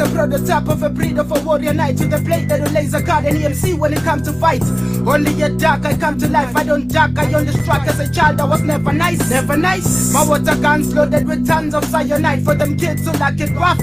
A prototype of a breed of a warrior knight with a blade that will laser guard and EMC when it comes to fight. Only a dark, I come to life. I don't duck, I only struck as a child. I was never nice, never nice. My water guns loaded with tons of cyanide for them kids who like it rough.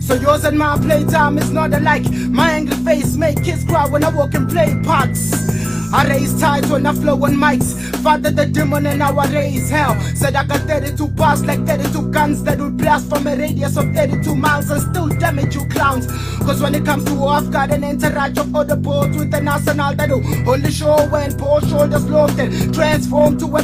So yours and my playtime is not alike. My angry face make kids cry when I walk in play parks. I raise tides when I flow on mics. Father the demon and now I raise hell. Said I got 32 bars like 32 guns that will blast from a radius of 32 miles and still damage you clowns. Cause when it comes to war, I've got an entourage of other boats with an arsenal that will only show when poor shoulders and transform to a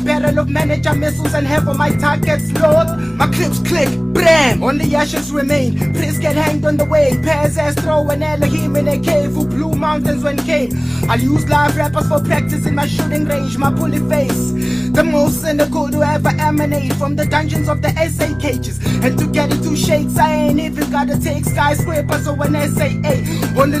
barrel of manager missiles and have on my targets load. My clips click, bram, only ashes remain. Priests get hanged on the way. Pairs as throw an Elohim in a cave who blew mountains when came. I'll use live rappers for practice in my shooting range, my bully face. The most cynical to ever emanate from the dungeons of the SA cages. And to get into shakes, I ain't even gotta take skyscrapers or an SAA. Only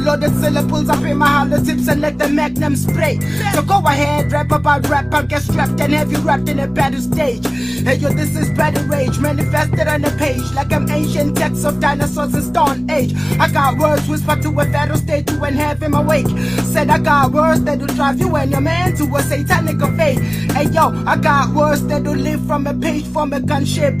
loaded syllables up in my hollow tips and let the magnum spray. So go ahead, rap about rap, I'll get strapped and have you wrapped in a battle stage. Hey yo, this is battle rage, manifested on a page like I'm ancient texts of dinosaurs in Stone Age. I got words whispered to a federal state to and have him awake. Said I got words that'll drive you and your man to a satanic fate. Hey yo, I got words that'll live from a page from a gunship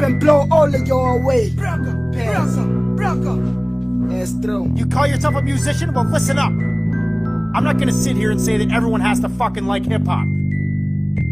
and blow all of your away. Brocco, Brocco, Brocco. That's true. You call yourself a musician? Well, listen up. I'm not gonna sit here and say that everyone has to fucking like hip hop.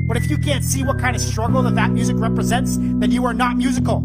But if you can't see what kind of struggle that that music represents, then you are not musical.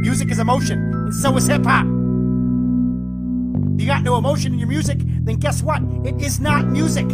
Music is emotion, and so is hip hop. If you got no emotion in your music, then guess what? It is not music.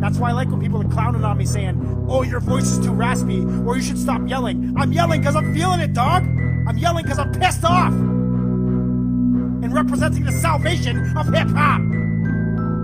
That's why I like when people are clowning on me saying, oh, your voice is too raspy, or you should stop yelling. I'm yelling because I'm feeling it, dog. I'm yelling because I'm pissed off. And representing the salvation of hip hop.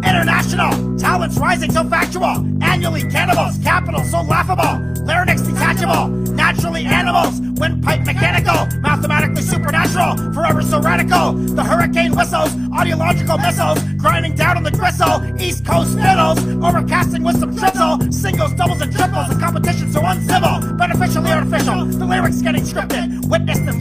International! Talents rising so factual! Annually cannibals! Capital so laughable! Larynx detachable! Naturally animals! Windpipe mechanical! Mathematically supernatural! Forever so radical! The hurricane whistles! Audiological missiles! Grinding down on the gristle! East Coast fiddles! Overcasting with some drizzle! Singles, doubles, and triples! The competition so uncivil! Beneficially artificial! The lyrics getting scripted! Witnessed and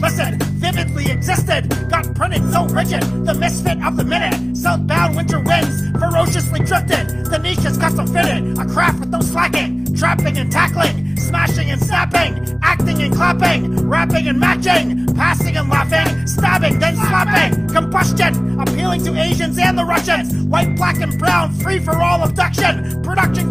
listened! Vividly existed! Got printed so rigid! The misfit of the minute! Southbound winter winds! ferociously drifted. The niche is custom fitted, a craft with no slacking, trapping and tackling, smashing and snapping, acting and clapping, rapping and matching, passing and laughing, stabbing, then slapping, combustion, appealing to Asians and the Russians, white, black, and brown, free for all abduction, production,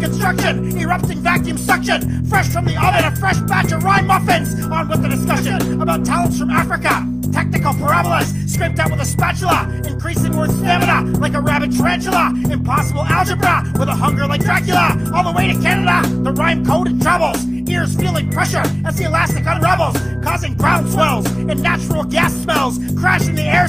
construction, erupting vacuum suction, fresh from the oven, a fresh batch of rhyme muffins. On with the discussion about talents from Africa. Technical parabolas scraped out with a spatula, increasing word stamina like a rabid tarantula. Impossible algebra with a hunger like Dracula. All the way to Canada, the rhyme code and travels. Ears feeling pressure as the elastic unravels, causing ground swells and natural gas smells. Crashing the air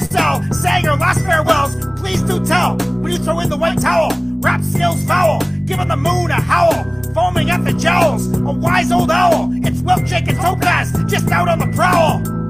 cell, saying your last farewells. Please do tell when you throw in the white towel. Rap skills foul, giving the moon a howl. Foaming at the jowls, a wise old owl. It's Wilkjake and Topaz, just out on the prowl.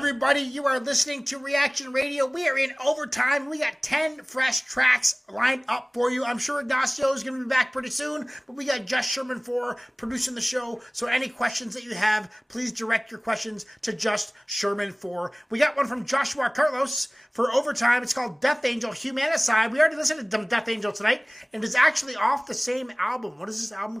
Everybody? You are listening to Reaction Radio. We are in overtime. We got 10 fresh tracks lined up for you. I'm sure Ignacio is going to be back pretty soon, but we got Just Sherman for producing the show. So any questions that you have, please direct your questions to Just Sherman for. We got one from Joshua Carlos for overtime. It's called Death Angel Humanicide. We already listened to Death Angel tonight, and it's actually off the same album. What is this album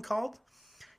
called?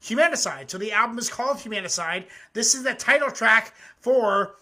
Humanicide. So the album is called Humanicide. This is the title track for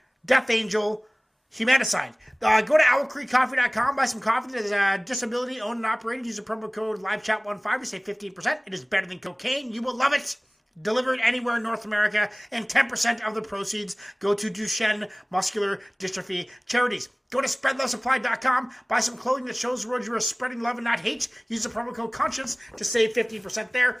Death Angel Humanicide. Uh, go to owlcreekcoffee.com, buy some coffee that is uh, disability owned and operated. Use the promo code LiveChat15 to save 15%. It is better than cocaine. You will love it. Delivered anywhere in North America, and 10% of the proceeds go to Duchenne Muscular Dystrophy charities. Go to spreadlovesupply.com, buy some clothing that shows the world you are spreading love and not hate. Use the promo code conscience to save 15% there.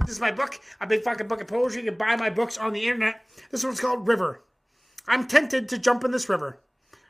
This is my book, a big fucking book of poetry. You can buy my books on the internet. This one's called River. I'm tempted to jump in this river.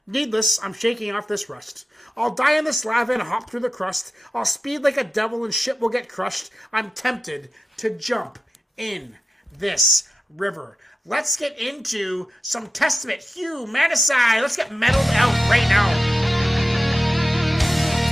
Needless, I'm shaking off this rust. I'll die in this lava and hop through the crust. I'll speed like a devil and shit will get crushed. I'm tempted to jump in this river. Let's get into some Testament. Humanicide. Let's get metal out right now.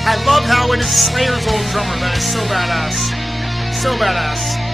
I love how it is Slayer's old drummer. That is so badass. So badass.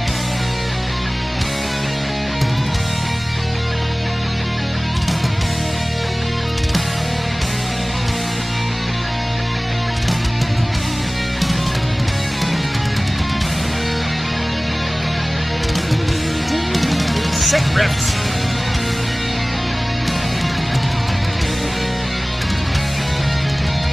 Sick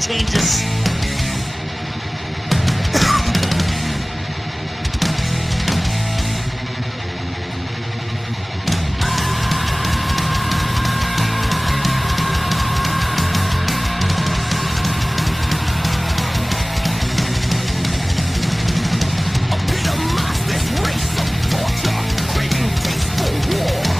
changes.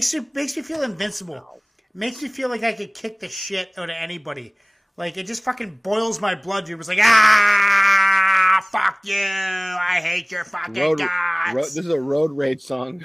Makes you makes me feel invincible. Makes me feel like I could kick the shit out of anybody. Like it just fucking boils my blood. Dude, it was like ah, fuck you. I hate your fucking Road, guts. ro- this is a road rage song.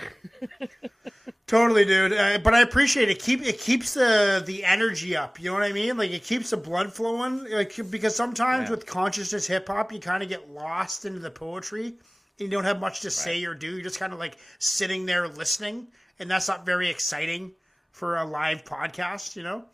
Totally, dude. Uh, but I appreciate it. Keep it keeps the the energy up. You know what I mean? Like it keeps the blood flowing. Like because sometimes Yeah. with consciousness hip hop, you kind of get lost into the poetry. And you don't have much to say or do. You're just kind of like sitting there listening, and that's not very exciting for a live podcast. You know.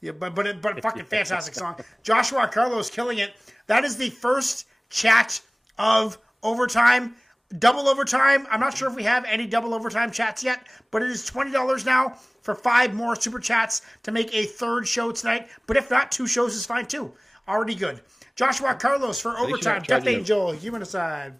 Yeah, but but it, but fucking fantastic song. Joshua Carlos killing it. That is the first chat of overtime, double overtime. I'm not sure if we have any double overtime chats yet, but it is twenty dollars now for five more super chats to make a third show tonight. But if not, two shows is fine too. Already good. Joshua Carlos for overtime. Death. Angel, Humanicide.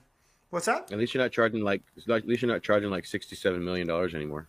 What's that? At least you're not charging like at least you're not charging like sixty-seven million dollars anymore.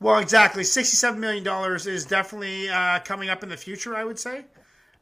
Well, exactly. Sixty-seven million dollars is definitely uh, coming up in the future. I would say,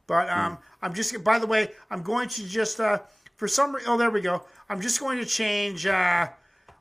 but um, I'm just. By the way, I'm going to just uh, for some. Oh, there we go. I'm just going to change. Uh,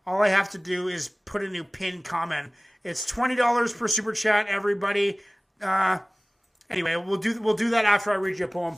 all I have to do is put a new pin comment. It's twenty dollars per super chat, everybody. Uh, anyway, we'll do we'll do that after I read you a poem.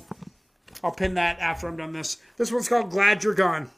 I'll pin that after I'm done this. This one's called "Glad You're Gone."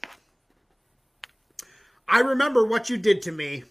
I remember what you did to me.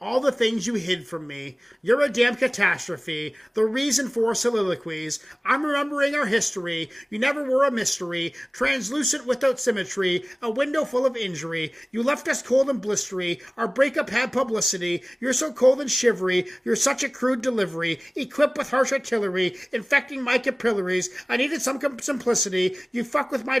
All the things you hid from me. You're a damn catastrophe. The reason for soliloquies. I'm remembering our history. You never were a mystery. Translucent without symmetry. A window full of injury. You left us cold and blistery. Our breakup had publicity. You're so cold and shivery. You're such a crude delivery. Equipped with harsh artillery. Infecting my capillaries. I needed some simplicity. You fuck with my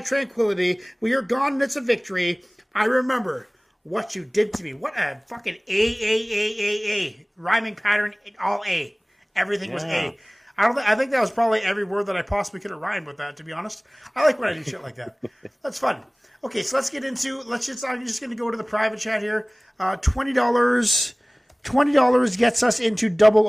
tranquility. Well, you're gone and it's a victory. I remember what you did to me. What a fucking A A A A A rhyming pattern. All A. Everything was A. I don't. Th- I think that was probably every word that I possibly could have rhymed with that. To be honest, I like when I do shit like that. That's fun. Okay, so let's get into. Let's just. I'm just going to go to the private chat here. Uh, Twenty dollars. Twenty dollars gets us into double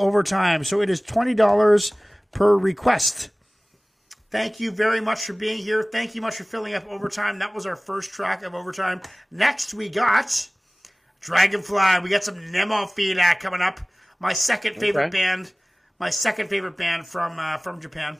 overtime. So it is twenty dollars per request. Thank you very much for being here. Thank you much for filling up overtime. That was our first track of overtime. Next, we got Dragonfly. We got some Nemophila coming up. My second favorite Okay. band. My second favorite band from uh, from Japan,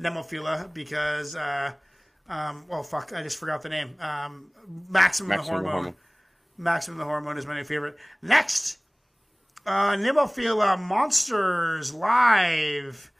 Nemophila, because uh, um, well, fuck, I just forgot the name. Um, Maximum, the Maximum the Hormone. Hormone. Maximum the Hormone is my new favorite. Next, uh, Nemophila Monsters live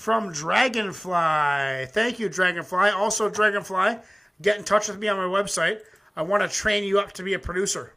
from Dragonfly. Thank you, Dragonfly. Also, Dragonfly, get in touch with me on my website. I want to train you up to be a producer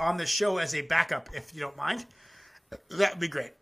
on the show as a backup, if you don't mind. That would be great.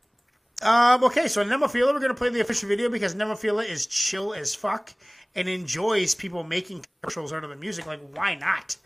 Um, okay, so Nemophila, we're going to play the official video because Nemophila is chill as fuck and enjoys people making commercials out of the music. Like, why not?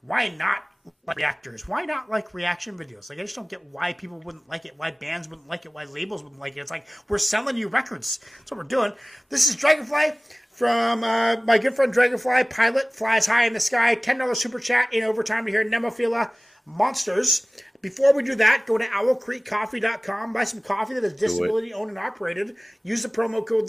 Why not like reactors? Why not like reaction videos? Like I just don't get why people wouldn't like it, why bands wouldn't like it, why labels wouldn't like it. It's like we're selling you records. That's what we're doing. This is Dragonfly from uh, my good friend Dragonfly. Pilot flies high in the sky. Ten dollars super chat in overtime to hear Nemophila Monsters. Before we do that, go to owlcreekcoffee.com, buy some coffee that is disability owned and operated. Use the promo code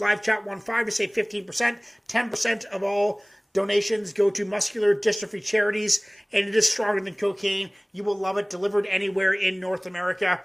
LiveChat15 to save 15%. 10% of all donations go to muscular dystrophy charities, and it is stronger than cocaine. You will love it. Delivered anywhere in North America.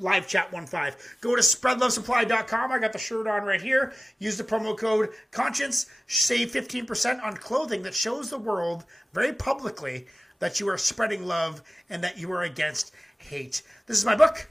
Live Chat 15. Go to spreadlovesupply.com. I got the shirt on right here. Use the promo code Conscience. Save 15% on clothing that shows the world very publicly that you are spreading love and that you are against hate. This is my book,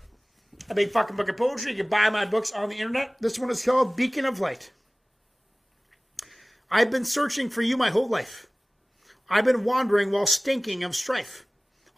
a big fucking book of poetry. You can buy my books on the internet. This one is called Beacon of Light. I've been searching for you my whole life. I've been wandering while stinking of strife.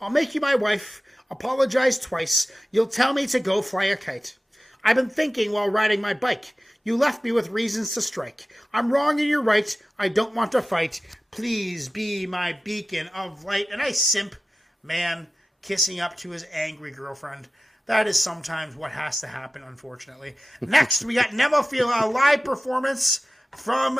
I'll make you my wife, apologize twice. You'll tell me to go fly a kite. I've been thinking while riding my bike. You left me with reasons to strike. I'm wrong and you're right. I don't want to fight. Please be my beacon of light. And I simp man kissing up to his angry girlfriend. That is sometimes what has to happen, unfortunately. Next, we got Nemophila, a live performance from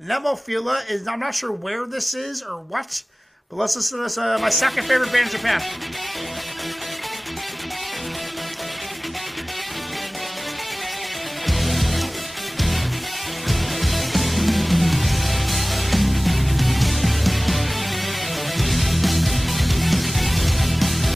Nemophila. Is I'm not sure where this is or what, but let's listen to this. Uh, my second favorite band in Japan.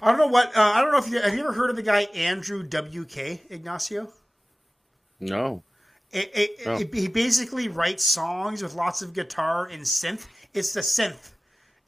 I don't know what. Uh, I don't know if you have you ever heard of the guy Andrew WK Ignacio. No. It, it, Oh. it- he basically writes songs with lots of guitar and synth. It's the synth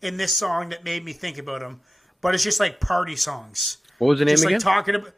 in this song that made me think about him, but it's just like party songs. What was the name Just like again? talking about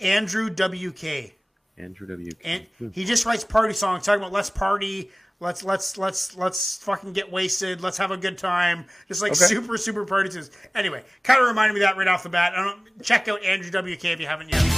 Andrew WK, Andrew W. and hmm. he just writes party songs talking about let's party, let's let's let's let's fucking get wasted, let's have a good time, just like Okay. super super party tunes. Anyway, kind of reminded me of that right off the bat. I don't check out Andrew WK if you haven't yet.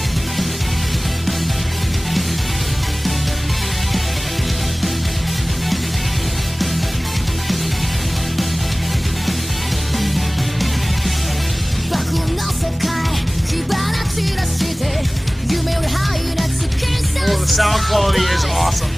Sound quality is awesome.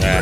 Yeah.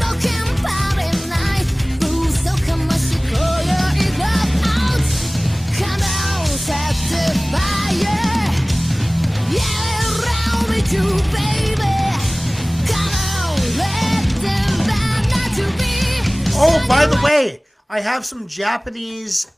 Oh, by the way, I have some Japanese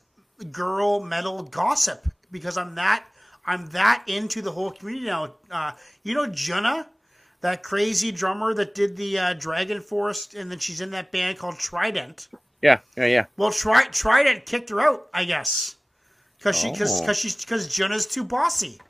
girl metal gossip because I'm that I'm that into the whole community now. Uh, you know Juna, that crazy drummer that did the uh, Dragon Forest, and then she's in that band called Trident. Yeah, yeah, yeah. Well, Tri- Trident kicked her out, I guess, because she because Oh. because she's because Juna's too bossy.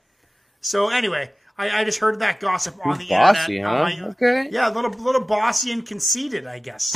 So anyway, I, I just heard that gossip on the bossy, internet. huh? my- Okay. Yeah, a little little bossy and conceited, I guess.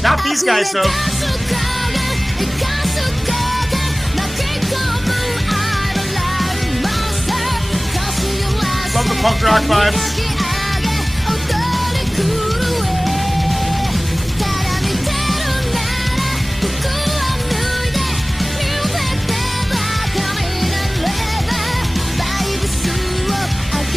Not these guys though. Love the punk rock vibes.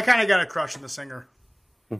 I kind of got a crush on the singer.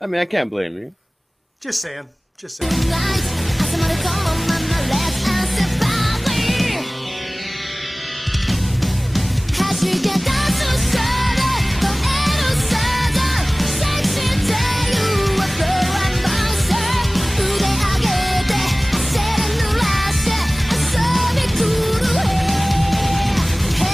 I mean, I can't blame you. Just saying. Just saying.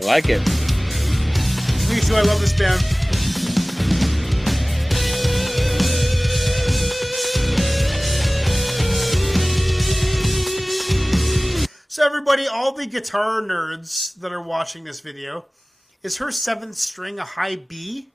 Like it. Me too. I love this band. So everybody, all the guitar nerds that are watching this video, is her seventh string a high B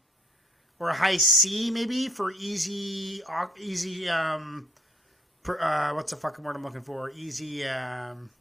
or a high C maybe for easy easy um uh what's the fucking word I'm looking for? Easy um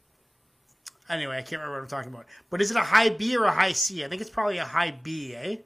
anyway, I can't remember what I'm talking about. But is it a high B or a high C? I think it's probably a high B, eh?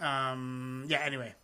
Um, yeah, anyway.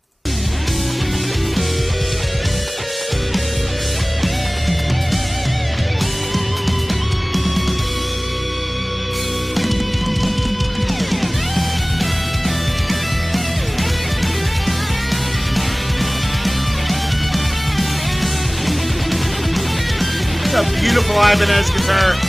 It's a beautiful Ibanez guitar.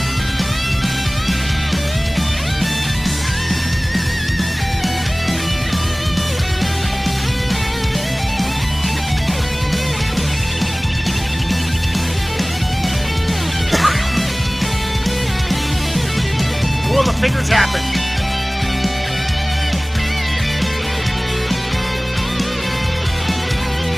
Happen.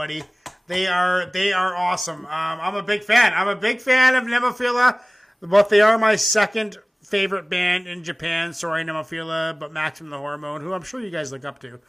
Buddy. They are they are awesome. Um, I'm a big fan. I'm a big fan of Nemophila, but they are my second favorite band in Japan. Sorry, Nemophila, but Maximum the Hormone, who I'm sure you guys look up to,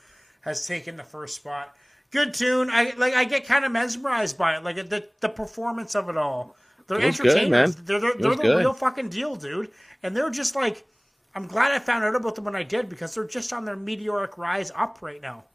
has taken the first spot. Good tune. I like. I get kind of mesmerized by it. Like the the performance of it all. They're It good, man. They're they're, they're the good. real fucking deal, dude. And they're just like. I'm glad I found out about them when I did because they're just on their meteoric rise up right now.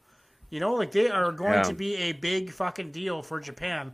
You know, like they are going Yeah. to be a big fucking deal for Japan.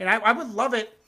And I, I would love it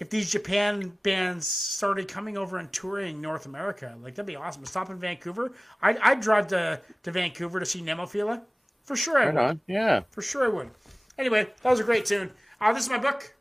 if these Japan bands started coming over and touring North America. Like, that'd be awesome. Stop in Vancouver. I'd, I'd drive to, to Vancouver to see Nemophila. For sure I Right would. on. Yeah. For sure I would. Anyway, that was a great tune. Uh, this is my book.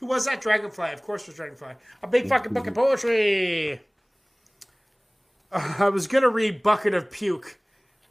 Who was that? Dragonfly. Of course it was Dragonfly. A big fucking book of poetry. Uh, I was going to read Bucket of Puke,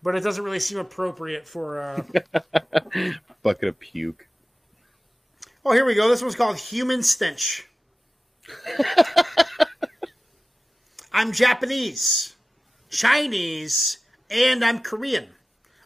but it doesn't really seem appropriate for... Uh, a Bucket of puke. Oh, here we go. This one's called Human Stench. I'm Japanese, Chinese, and I'm Korean.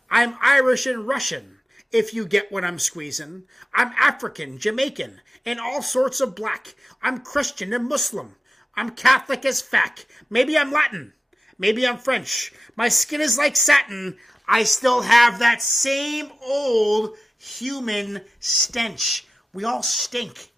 I'm Irish and Russian, if you get what I'm squeezing. I'm African, Jamaican, and all sorts of black. I'm Christian and Muslim. I'm Catholic as fuck. Maybe I'm Latin. Maybe I'm French. My skin is like satin. I still have that same old human stench. We all stink.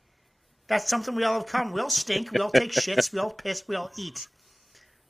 That's something we all have come. We all stink. We all take shits. We all piss. We all eat.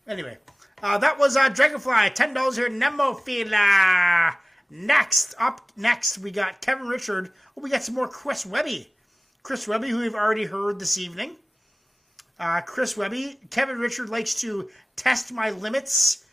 Anyway, uh, that was uh, Dragonfly. Ten dollars here, Nemophila. Next, up next, we got Kevin Richard. Oh, we got some more Chris Webby. Chris Webby, who we've already heard this evening. Uh, Chris Webby. Kevin Richard likes to test my limits,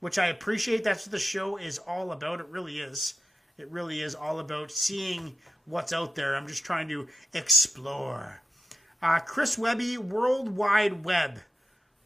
which I appreciate. That's what the show is all about. It really is. It really is all about seeing what's out there. I'm just trying to explore. Uh, Chris Webby, World Wide Web.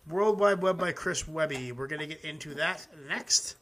World Wide Web by Chris Webby. We're going to get into that next.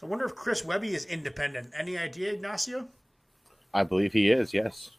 I wonder if Chris Webby is independent. Any idea, Ignacio? I believe he is. Yes.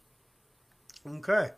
Okay.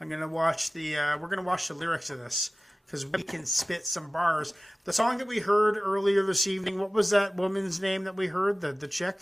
I'm going to watch the, uh, we're going to watch the lyrics of this because we can spit some bars. The song that we heard earlier this evening, what was that woman's name that we heard? The, the chick?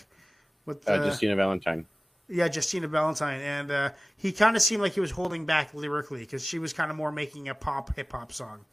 With Uh, Justina Valentine. Yeah, Justina Valentine, and uh, he kind of seemed like he was holding back lyrically because she was kind of more making a pop hip hop song,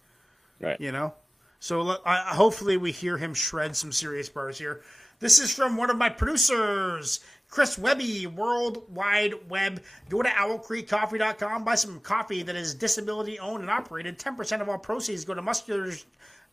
Right. you know. So le- I, I- hopefully we hear him shred some serious bars here. This is from one of my producers, Chris Webby, World Wide Web. Go to owlcreekcoffee.com, buy some coffee that is disability owned and operated. 10% of all proceeds go to muscular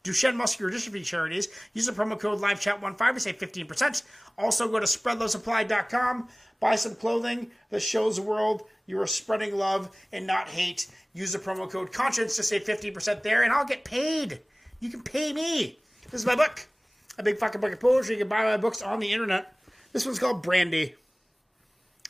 Duchenne Muscular Dystrophy Charities. Use the promo code LiveChat15 to save 15%. Also go to spreadlovesupply.com, buy some clothing that shows the world you are spreading love and not hate. Use the promo code Conscience to save 15% there, and I'll get paid. You can pay me. This is my book. A big fucking book of poetry. You can buy my books on the internet. This one's called Brandy.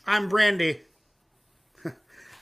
I'm Brandy. oh,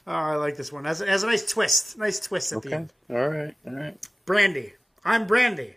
I like this one. It has, has a nice twist. Nice twist at the Okay. end. All right. All right. Brandy. I'm Brandy.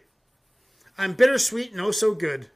I'm bittersweet and oh so good.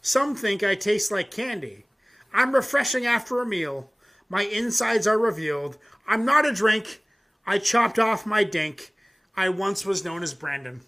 Some think I taste like candy. I'm refreshing after a meal. My insides are revealed. I'm not a drink. I chopped off my dink. I once was known as Brandon.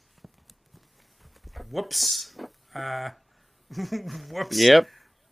Whoops. Uh, whoops. Yep.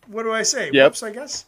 What do I say? Yep. Whoops, I guess.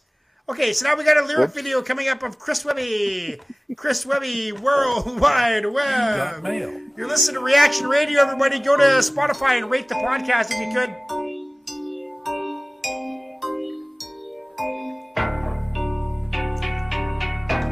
Okay, so now we got a lyric Whoops. video coming up of Chris Webby. Chris Webby, World Wide Web. Mail. You're listening to Reaction Radio, everybody. Go to Spotify and rate the podcast if you could.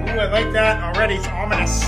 Ooh, I like that already. It's ominous.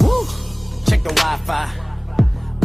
Woo! Check the Wi-Fi.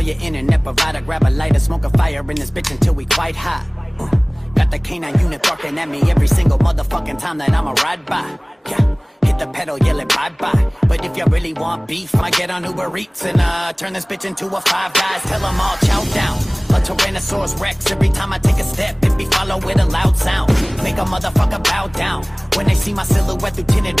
Call your internet provider, grab a lighter, smoke a fire in this bitch until we quite hot. Uh, Got the canine unit barking at me every single motherfucking time that I'ma ride by. Yeah. The pedal, yelling bye bye. But if y'all really want beef, I get on Uber Eats and uh turn this bitch into a five guys. Tell Tell 'em all chow down. A Tyrannosaurus Rex every time I take a step. If be follow with a loud sound, make a motherfucker bow down when they see my silhouette through tinted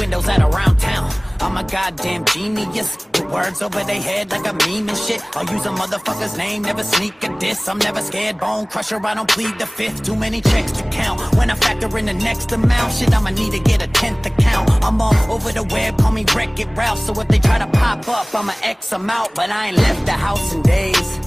windows at around town. I'm a goddamn genius with words over their head like a meme and shit. I'll use a motherfucker's name, never sneak a diss. I'm never scared, bone crusher. I don't plead the fifth. Too many checks to count. When I factor in the next amount, shit, I'ma need to get a tenth account. I'm all over the web, call me Wreck It Ralph. So if they try to pop up, I'ma X them out. But I ain't left the house in days.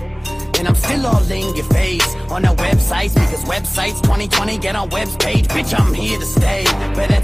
And I'm still all in your face on the websites because websites 2020 get on web's page. Bitch, I'm here to stay. Better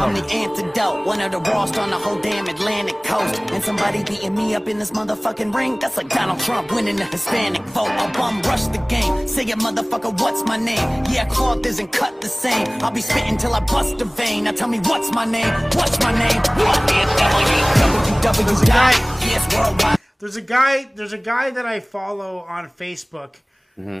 I'm the antidote, one of the rawest on the whole damn Atlantic coast. And somebody beating me up in this motherfucking ring. That's like Donald Trump winning the Hispanic vote. I'll bum rush the game. Say it, motherfucker, what's my name? Yeah, cloth isn't cut the same. I'll be spitting till I bust a vein. Now tell me what's my name? What's my name? What is There's a guy- Yes, worldwide. There's a guy. There's a guy that I follow on Facebook Mm-hmm.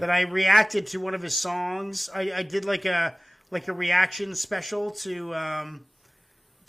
that I reacted to one of his songs. I, I did like a like a reaction special to um,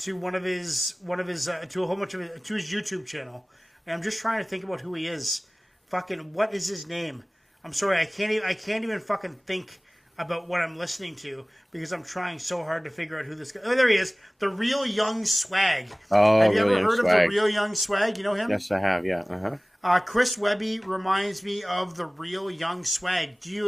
to one of his one of his uh, to a whole bunch of his, to his YouTube channel. And I'm just trying to think about who he is. Fucking what is his name? I'm sorry, I can't even I can't even fucking think about what I'm listening to because I'm trying so hard to figure out who this guy. Oh, there he is, the real young swag. Oh, Have you Real ever heard of the real young swag? You know him? Yes, I have. Yeah. Uh huh. Uh, Chris Webby reminds me of the real young swag. Do you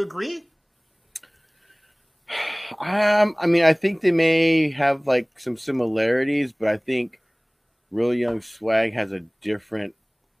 agree? Um, I mean, I think they may have like some similarities, but I think Real Young Swag has a different.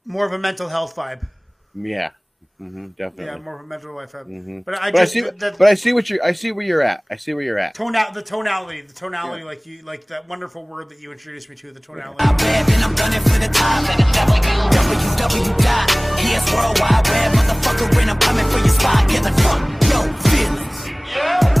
More of a mental health vibe. Yeah. hmm definitely. Yeah, more of a mental health vibe. Mhm. But I But I see. the, the, but I see what you. I see where you're at. I see where you're at. tone out the tonality, the tonality, Yeah. like you, like that wonderful word that you introduced me to, the tonality. Wide web and I'm gunning for the top. www dot yes worldwide web motherfucker and I'm coming for your spot. Get the fuck yo feelings. Yeah,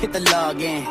Hit the log in.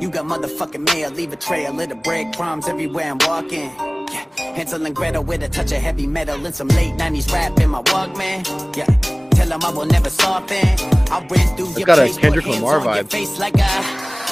You got motherfucking mail, leave a trail of the breadcrumbs everywhere I'm walking. Yeah. Hansel and Gretel with a touch of heavy metal and some late 90s rap in my Walkman. Yeah. Tell them I will never soften. I ran through your got a Kendrick Lamar on your vibe. face like a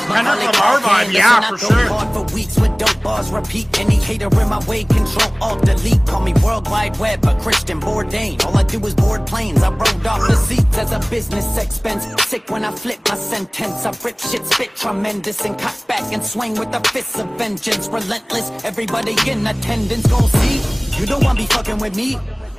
Kendrick Lamar vibe, yeah, for sure. hard for weeks with dope bars repeat. Any hater in my way, control alt delete. Call me worldwide web, a Christian Bourdain. All I do is board planes. I rode off the seats as a business expense. Sick when I flip my sentence. I rip shit, spit tremendous, and cock back and swing with the fists of vengeance. Relentless, everybody in attendance gon' see. You don't wanna be fucking with me.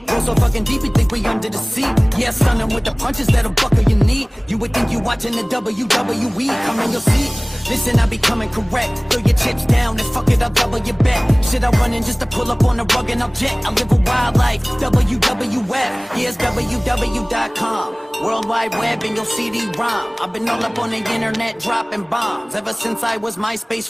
Go so fucking deep, you think we under the sea. Yeah, stunning with the punches that'll buckle your knee. You would think you watching the WWE. Come in your seat. Listen, I be coming correct. Throw your chips down and fuck it, I'll double your bet. Shit, I run in just to pull up on the rug and I'll jet. I live a wild life. WWF, here's www.com. World Wide Web and your CD-ROM. I've been all up on the internet dropping bombs ever since I was MySpace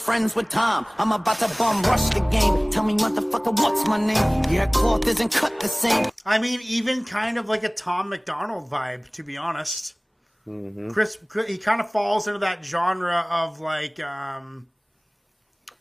friends with Tom. I'm about to bum rush the game. Tell me, motherfucker, what's my name? Your cloth isn't cut the same. I mean, even kind of like a Tom MacDonald vibe, to be honest. Chris, he kind of falls into that genre of like um,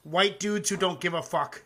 white dudes who don't give a fuck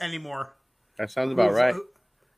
anymore. That sounds about right.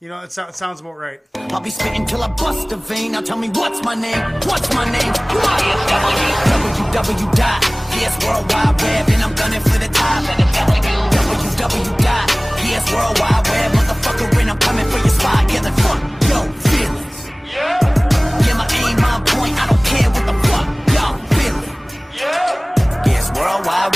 You know, it, so- it sounds about right. I'll be spitting till I bust a vein. Now tell me what's my name? What's my name? What? www dot PS World Wide Web, and I'm gunning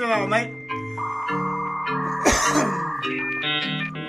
tune, dude. I can listen to that all night.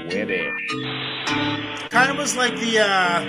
With it. Kind of was like the uh,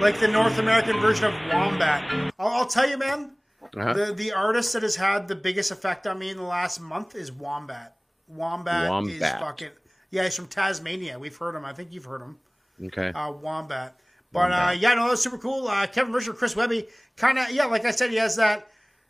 like the North American version of Wombat. I'll, I'll tell you, man. Uh-huh. The the artist that has had the biggest effect on me in the last month is Wombat. Wombat, is fucking yeah. He's from Tasmania. We've heard him. I think you've heard him. Okay. Uh, Wombat. But uh, yeah, no, that's super cool. Uh, Kevin Richard, Chris Webby, kind of yeah. Like I said, he has that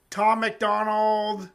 Tom MacDonald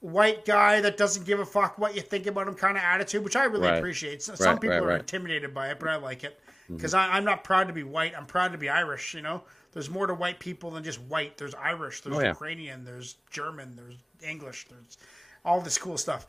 white guy that doesn't give a fuck what you think about him kind of attitude, which I really Right. appreciate. So- Right, Some people right, are intimidated by it, but I like it because I'm not proud to be white. I'm proud to be Irish. You know, there's more to white people than just white. There's Irish. There's Oh, yeah. Ukrainian. There's German. There's English. There's all this cool stuff.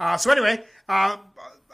Uh, so anyway, uh,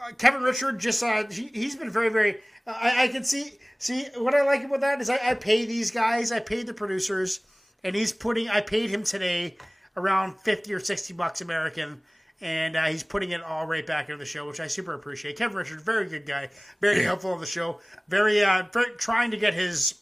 uh, Kevin Richard just uh, he, he's been very very. Uh, I, I can see see what I like about that is I, I pay these guys. I paid the producers, and he's putting. I paid him today around fifty or sixty bucks American. And uh, he's putting it all right back into the show, which I super appreciate. Kevin Richard, very good guy, very helpful on the show, very, uh, very trying to get his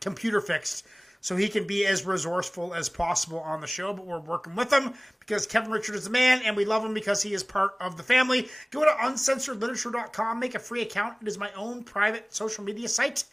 computer fixed so he can be as resourceful as possible on the show. But we're working with him because Kevin Richard is the man and we love him because he is part of the family. Go to uncensoredliterature.com, make a free account. It is my own private social media site.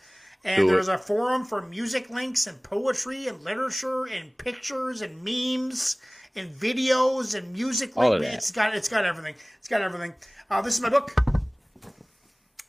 And Do it. there's a forum for music links and poetry and literature and pictures and memes and videos and music. All link- of that. It's got it's got everything. It's got everything. Uh, this is my book.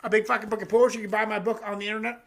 A big fucking book of poetry. You can buy my book on the internet.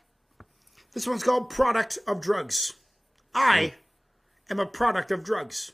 This one's called Product of Drugs. I am a product of drugs.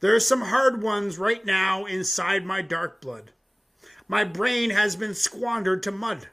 There are some hard ones right now inside my dark blood. My brain has been squandered to mud.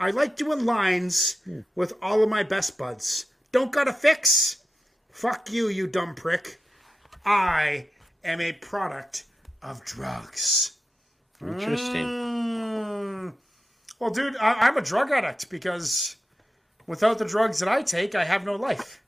I like doing lines with all of my best buds. Don't got a fix? Fuck you, you dumb prick. I am a product of drugs. Interesting. Mm. Well, dude, I, I'm a drug addict because without the drugs that I take, I have no life.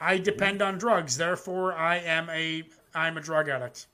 I depend on drugs, therefore, I am a I'm a drug addict.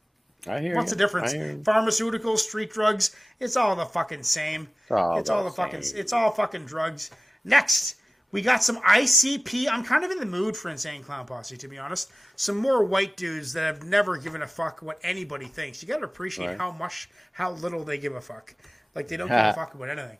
I hear What's ya. the difference? Pharmaceuticals, street drugs, it's all the fucking same. all it's all the the fucking it's all fucking drugs. Next, we got some ICP. I'm kind of in the mood for Insane Clown Posse, to be honest. Some more white dudes that have never given a fuck what anybody thinks. You got to appreciate Right. how much, how little they give a fuck. Like they don't give a fuck about anything.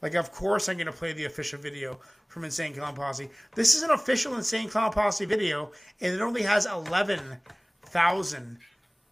Like, of course, I'm going to play the official video from Insane Clown Posse. This is an official Insane Clown Posse video, and it only has 11,000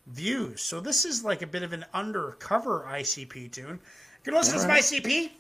views. So this is like a bit of an undercover ICP tune. You can listen to some ICP.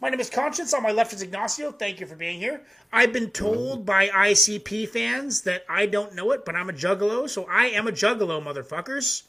My name is Conshinz. On my left is Ignacio. Thank you for being here. I've been told by ICP fans that I don't know it, but I'm a juggalo, so I am a juggalo, motherfuckers.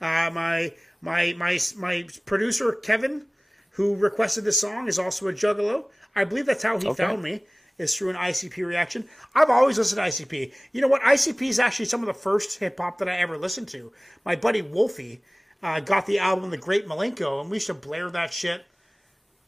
Uh, my my my my producer Kevin, who requested this song, is also a juggalo. I believe that's how he Okay. found me. Is through an ICP reaction. I've always listened to ICP. You know what? ICP is actually some of the first hip hop that I ever listened to. My buddy Wolfie uh, got the album The Great Milenko, and we used to blare that shit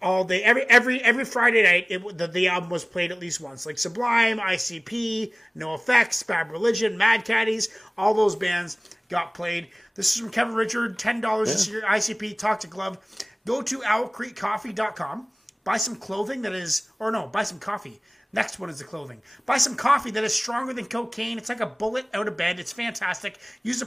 all day. Every every every Friday night, it, the, the album was played at least once. Like Sublime, ICP, NOFX, Bad Religion, Mad Caddies, all those bands got played. This is from Kevin Richard. Ten dollars this year. ICP. Toxic Love. Go to owlcreekcoffee.com. Buy some clothing that is, or no, buy some coffee Next one is the clothing. Buy some coffee that is stronger than cocaine. It's like a bullet out of bed. It's fantastic. Use the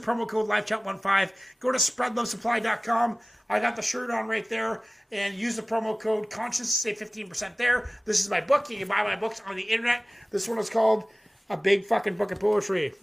promo code LiveChat15. Go to spreadlovesupply.com. I got the shirt on right there. And use the promo code Conshinz save 15% there. This is my book. You can buy my books on the internet. This one is called A Big Fucking Book of Poetry.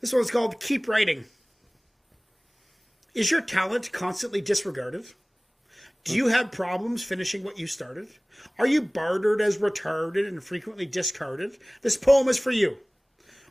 This one's called Keep Writing. Is your talent constantly disregarded? Do you have problems finishing what you started? Are you bartered as retarded and frequently discarded? This poem is for you.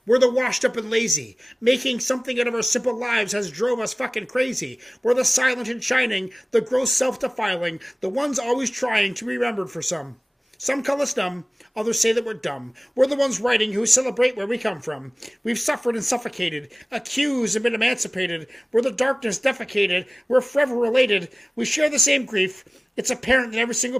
We're the washed up and lazy. Making something out of our simple lives has drove us fucking crazy. We're the silent and shining, the gross self defiling, the ones always trying to be remembered for some. Some call us dumb, others say that we're dumb. We're the ones writing who celebrate where we come from. We've suffered and suffocated, accused and been emancipated. We're the darkness defecated. We're forever related. We share the same grief. It's apparent in every single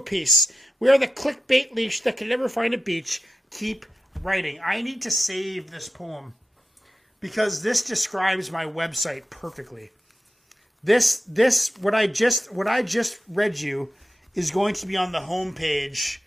piece. We are the clickbait leash that can never find a beach. Keep writing. I need to save this poem because this describes my website perfectly. This this what I just what I just read you is going to be on the homepage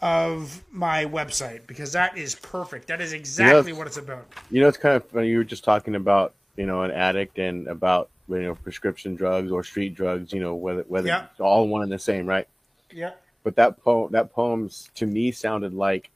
of my website because that is perfect. That is exactly Yes. what it's about. You know, it's kind of funny. You were just talking about, you know, an addict and about, you know, prescription drugs or street drugs, you know, whether, whether it's all one and the same, right? Yeah. But that poem, that poem to me sounded like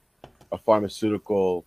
a pharmaceutical,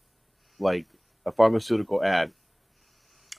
like a pharmaceutical ad.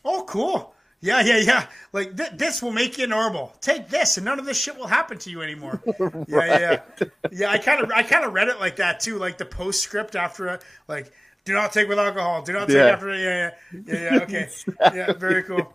Oh, cool. Yeah, yeah, yeah. Like th- this will make you normal. Take this, and none of this shit will happen to you anymore. Yeah, yeah, yeah. Yeah, I kind of, I kind of read it like that too, like the postscript after it, like. Do not take with alcohol. Do not take Yeah. after. Yeah, yeah, yeah, yeah. Okay, yeah, very cool.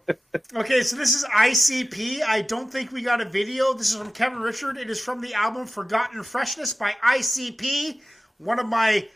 Okay, so this is ICP. I don't think we got a video. This is from Kevin Richard. It is from the album Forgotten Freshness by ICP, one of my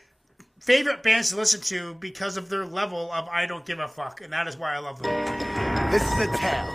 favorite bands to listen to because of their level of I don't give a fuck, and that is why I love them. This is a tale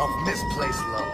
of misplaced love.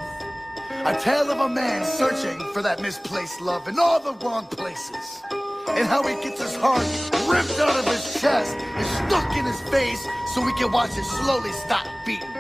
A tale of a man searching for that misplaced love in all the wrong places. And how he gets his heart ripped out of his chest and stuck in his face so we can watch it slowly stop beating.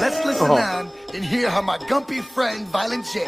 Let's listen Oh. on and hear how my gumpy friend Violent J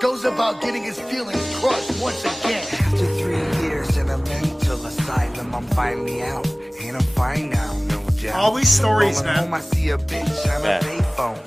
goes about getting his feelings crushed once again. After three years in a mental asylum, I'm finally out, and I'm fine now, no doubt. Always stories, man. Home, I see a bitch on Yeah. a payphone.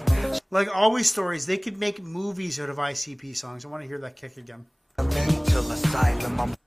Like always stories, they could make movies out of ICP songs. I want to hear that kick again. A mental asylum, I'm Crushed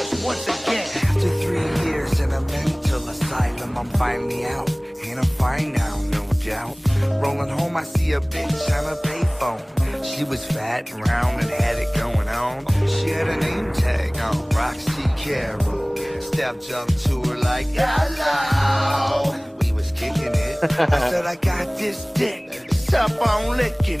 once again. after three years in a mental asylum, I'm finally out, and I'm fine now, no doubt. Rolling home, I see a bitch on a payphone. She was fat and round and had it going on. She had a name tag on Roxy Carroll. Stepped up to her like, hello. We was kicking it. I said, I got this dick. Sup on licking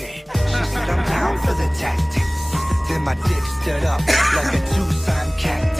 it. She said, I'm down for the tactics. Then my dick stood up like a Tucson cactus.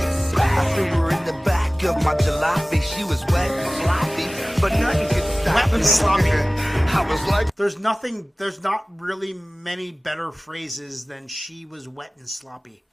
I threw her in the back of my jalopy. She was wet and sloppy, but nothing could stop Wet and me. sloppy. I was like, There's nothing. There's not really many better phrases than "she was wet and sloppy."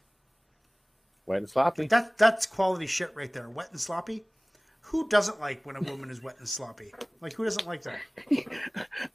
Wet and sloppy. That that's quality shit right there. Wet and sloppy. Who doesn't like when a woman is wet and sloppy? Like who doesn't like that?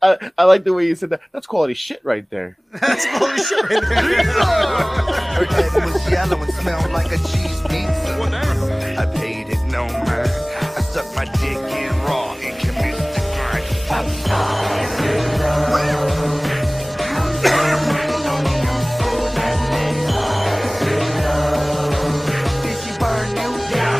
I, I like the way you said that. That's quality shit right there. That's quality shit right there. her head was yellow and smelled like a cheese pizza. I paid it no mind. I stuck my dick in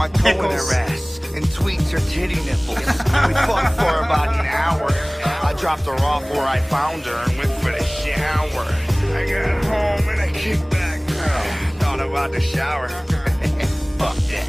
my toe in her ass and tweaked her titty nipples. we fucked for about an hour. I dropped her off where I found her and went for the shower. I got home and I kicked back. Thought about the shower. Fuck that.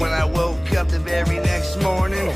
When I woke up the very next morning,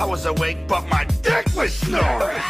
I was awake, but my dick was snoring.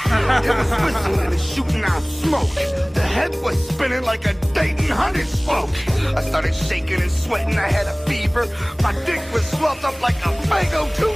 It was whistling and shooting out smoke. The head was spinning like a Dayton hundred spoke. I started shaking and sweating. I had a fever. My dick was swelled up like a Faygo two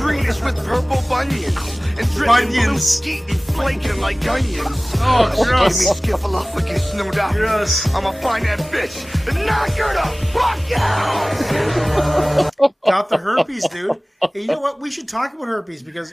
liter. It was greenish with purple bunions and Bunions. skeet and flaking like onions. Oh, Give me gross. skiffalophagus, no doubt. Gross. I'ma find that bitch and knock her the fuck out. Got the herpes, dude. Hey, you know what? We should talk about herpes because,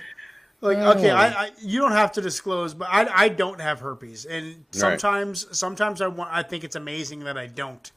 like, okay, oh. I, I you don't have to disclose, but I, I don't have herpes, and sometimes sometimes I want I think it's amazing that I don't.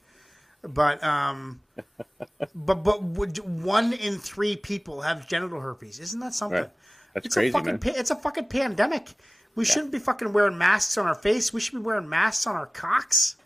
But um, but but would- one in three people have genital herpes. Isn't that something? Right. That's it's crazy, a fucking man. pa- it's a fucking pandemic. We shouldn't be fucking wearing masks on our face. We should be wearing masks on our cocks.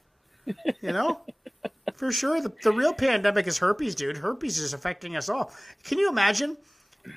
You know, for sure. The, the real pandemic is herpes, dude. Herpes is affecting us all. Can you imagine?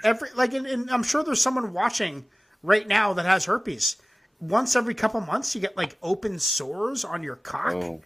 Every like, and, and I'm sure there's someone watching right now that has herpes. Once every couple months, you get like open sores on your cock. Oh,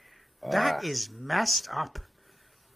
That is messed up.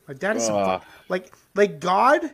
Like that is Ah. fu- like like God.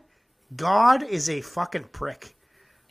God is a fucking prick.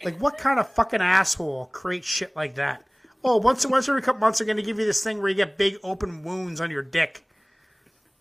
Like what kind of fucking asshole creates shit like that? Oh, once once every couple months, they're gonna give you this thing where you get big open wounds on your dick.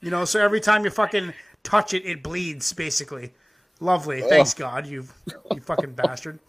You know, so every time you fucking touch it, it bleeds. Basically, lovely. Thanks God, you you fucking bastard.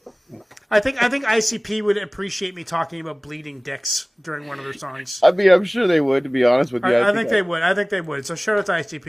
I think I think ICP would appreciate me talking about bleeding dicks during one of their songs. I mean, I'm sure they would. To be honest with you, I, I think they would. I think they would. So shout out to ICP.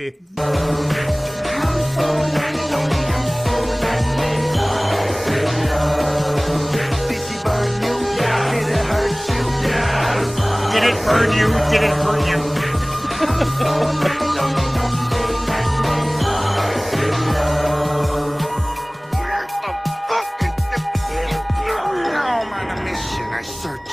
Did she burn you? Did it hurt? Did it burn you? Did it hurt you?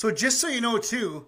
So just so you know, too,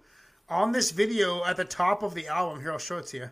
on this video at the top of the album, here I'll show it to you.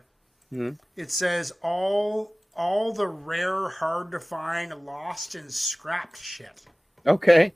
Mm-hmm. It says all all the rare, hard to find, lost and scrapped shit. Okay.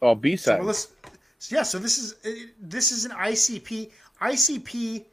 Oh, B side. Let's, so yeah, so this is this is an ICP. ICP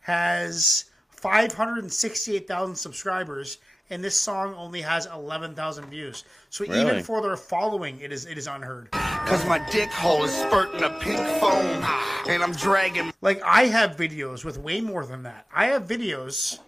has five hundred and sixty-eight thousand subscribers, and this song only has eleven thousand views. So even for their following, it is it is unheard. Cause my dick hole is spurting a pink foam. And I'm dragging Like I have videos with way more than that. I have videos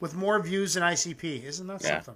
with more views than ICP. Isn't that Yeah. something?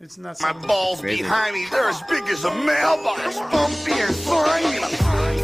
Isn't that my balls Crazy. behind me. They're as big as a mailbox. Bumpy and slimy.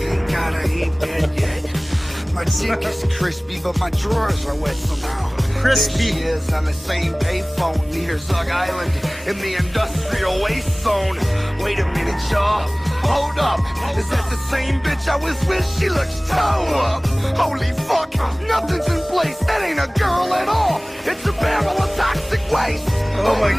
Ain't got a hate bed yet. My dick is crispy, but my drawers are wet somehow. Crispy. There she is on the same payphone near Zug Island in the industrial waste zone. Wait a minute, y'all. Hold up. Is that the same bitch I was with? She looks toe up. Holy fuck. Nothing's in place. That ain't a girl at all. It's a barrel of toxic waste. Oh my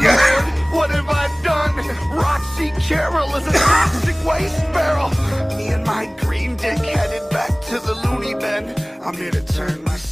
god. What have I done? Roxy Carroll is a toxic waste barrel. Me and my green dick headed back to the loony bin. I'm here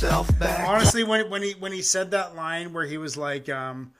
to myself back. Honestly, when when he when he said that line where he was like, um,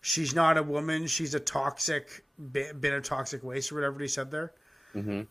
"She's not a woman, she's a toxic bit, bit of toxic waste" or whatever he said there.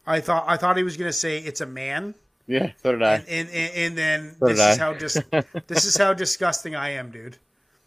I thought I thought he was gonna say it's a man, yeah, so did I. and and, and then So this is I. how dis- this is how disgusting I am, dude.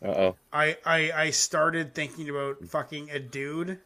Uh oh. I, I I started thinking about fucking a dude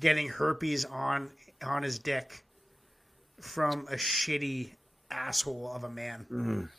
getting herpes on on his dick from a shitty asshole of a man.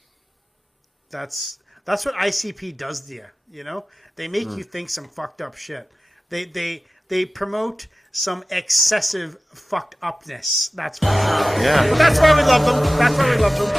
That's that's what ICP does to you, you know? They make hmm. you think some fucked up shit. They they they promote some excessive fucked upness. That's for sure. Yeah. But that's why we love them. That's why we love them.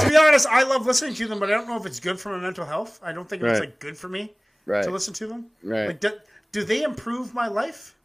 To be honest, I love listening to them, but I don't know if it's good for my mental health. I don't think it's like good for me Right. to listen to them. Right. Like, do, do they improve my life?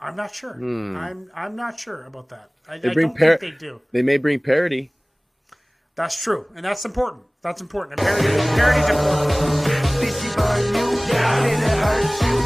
I'm not sure. Hmm. I'm I'm not sure about that. I, They I don't par- think they do. They may bring parody. That's true, and that's important. That's important. And parody, parody's important. Did she burn you? Did it hurt you?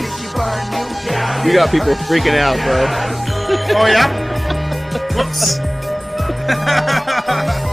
Did she burn you? You got people freaking out, bro. Oh yeah. Whoops.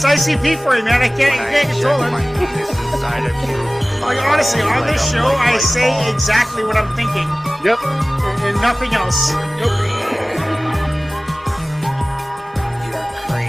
That's ICP for you, man. I can't, I can't control it. Inside of you. Like honestly, on this show, I say exactly what I'm thinking, Yep. and nothing else. Nope.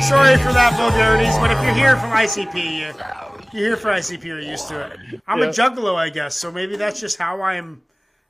Sorry for that vulgarities, but if you're here from ICP, you, you're here for ICP. You're used to it. I'm a juggalo, I guess, so maybe that's just how I'm,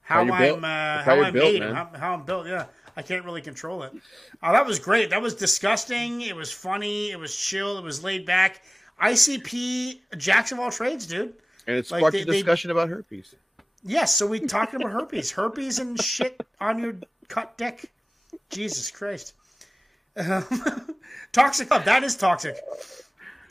how, you're I'm, built. uh, how, how I'm built, made, man. how, how I'm built. Yeah, I can't really control it. Uh, that was great. That was disgusting. It was funny. It was chill. It was laid back. ICP Jacks of all trades, dude. And it Like, sparked they- a they- discussion about herpes. Yes, so we talking about herpes, herpes and shit on your cut dick. Jesus Christ. Um, toxic love. That is toxic.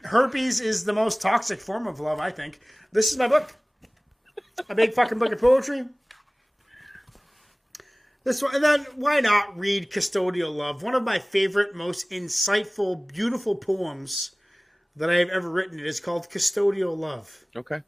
Herpes is the most toxic form of love, I think. This is my book. A big fucking book of poetry. This one, and then why not read Custodial Love? One of my favorite, most insightful, beautiful poems that I have ever written. It is called Custodial Love Okay.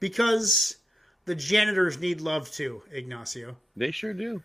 because the janitors need love too, Ignacio. They sure do.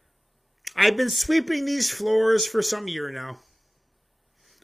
I've been sweeping these floors for some year now.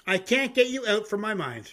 I can't get you out from my mind.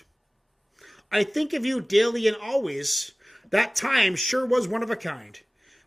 I think of you daily and always. That time sure was one of a kind.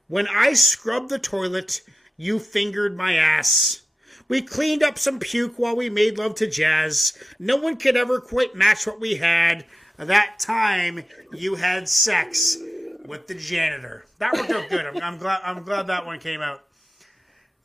When I scrubbed the toilet, you fingered my ass. We cleaned up some puke while we made love to jazz. No one could ever quite match what we had. That time you had sex with the janitor. That worked out good. I'm, I'm glad. I'm glad that one came out.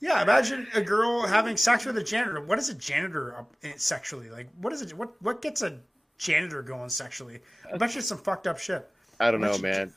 Yeah, imagine a girl having sex with a janitor. What is a janitor up- eh, sexually? Like, what is it? What what gets a janitor going sexually? I bet you some fucked up shit. I don't know, man.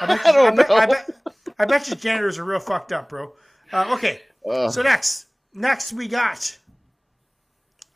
I bet, you, I, bet, I bet, I bet you janitors are real fucked up, bro. Uh, okay, Ugh. so next, next we got,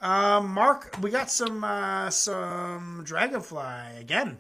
um, Mark. We got some uh, some Dragonfly again.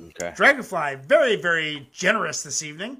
Okay. Dragonfly, very, very generous this evening.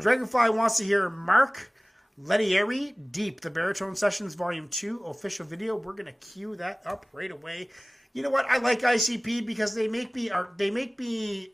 Dragonfly wants to hear Mark Lettieri, Deep, the Baritone Sessions Volume 2 official video. We're going to cue that up right away. You know what? I like ICP because they make me art they make me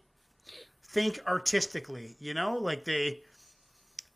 think artistically, you know? Like they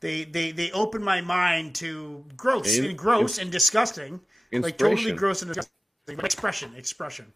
they they they open my mind to gross In- and gross and disgusting. Like totally gross and disgusting. Expression, expression.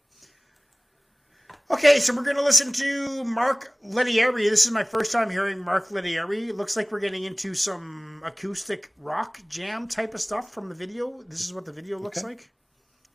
Okay, so we're going to listen to Mark Lettieri. This is my first time hearing Mark Lettieri. Looks like we're getting into some acoustic rock jam type of stuff from the video. This is what the video looks Okay. like.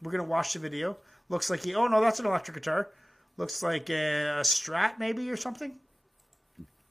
We're going to watch the video. Looks like he, oh no, that's an electric guitar. Looks like a, a Strat maybe or something.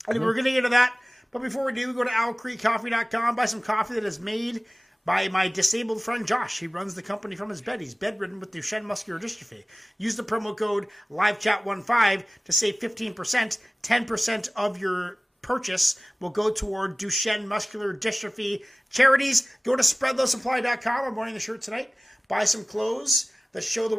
Anyway, mm-hmm. we're going to get into that. But before we do, we go to owlcreekcoffee.com, buy some coffee that is made by my disabled friend Josh. He runs the company from his bed. He's bedridden with Duchenne muscular dystrophy. Use the promo code LiveChat15 to save 15%. 10% of your purchase will go toward Duchenne muscular dystrophy charities. Go to spreadlovesupply.com. I'm wearing the shirt tonight. Buy some clothes that show the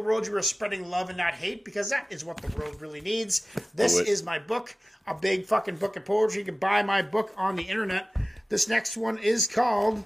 world you are spreading love and not hate because that is what the world really needs. This oh, it. is my book, a big fucking book of poetry. You can buy my book on the internet. This next one is called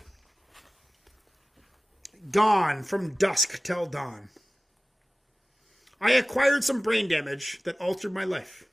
Gone from Dusk Till Dawn. I acquired some brain damage that altered my life.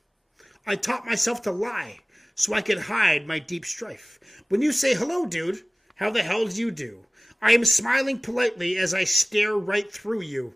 I taught myself to lie so I could hide my deep strife. When you say hello, dude, how the hell do you do? I am smiling politely as I stare right through you.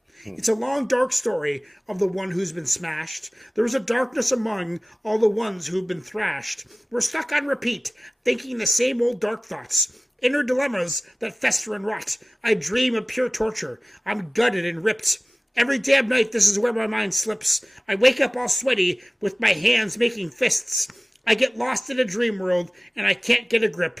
Hmm. It's a long, dark story of the one who's been smashed. There is a darkness among all the ones who've been thrashed. We're stuck on repeat, thinking the same old dark thoughts. Inner dilemmas that fester and rot. I dream of pure torture. I'm gutted and ripped. Every damn night, this is where my mind slips. I wake up all sweaty with my hands making fists. I get lost in a dream world and I can't get a grip.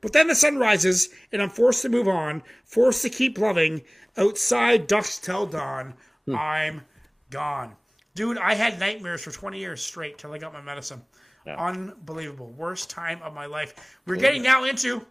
But then the sun rises and I'm forced to move on, forced to keep loving. Outside dusk till dawn, I'm gone. Dude, I had nightmares for 20 years straight till I got my medicine. Unbelievable. Worst time of my life. We're getting now into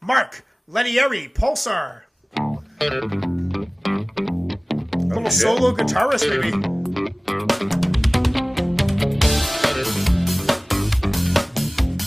Mark Lettieri, Pulsar. A little solo guitarist, maybe.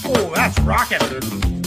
Oh, that's rocking.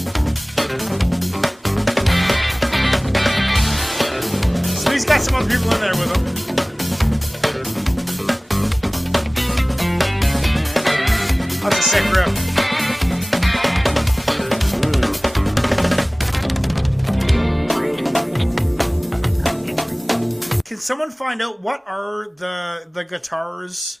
Find out what are the the guitars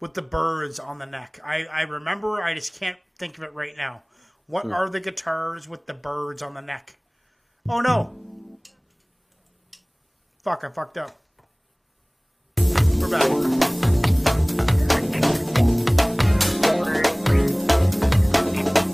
with the birds on the neck? I, I remember, I just can't think of it right now. What hmm. are the guitars with the birds on the neck? Oh no. Fuck, I fucked up. We're back.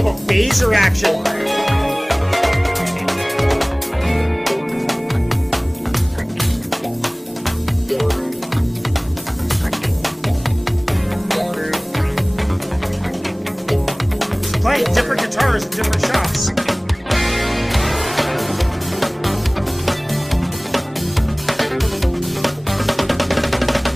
Oh, phaser action. Different guitars in different shops.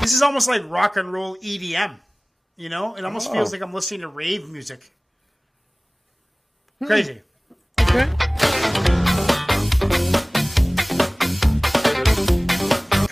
This is almost like rock and roll EDM. You know, it almost feels Oh. like I'm listening to rave music. Hmm. Crazy. Okay.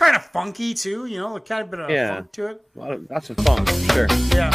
Kind of funky too, you know, kind of bit of Yeah. funk to it. A lot of, lots of funk, sure. Yeah.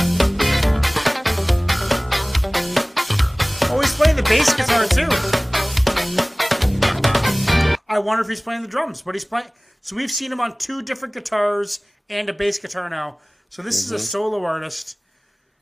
Always playing the bass guitar too. I wonder if he's playing the drums, but he's playing. So we've seen him on two different guitars and a bass guitar now. So this is a mm-hmm. solo artist.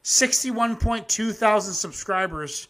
61.2 thousand subscribers.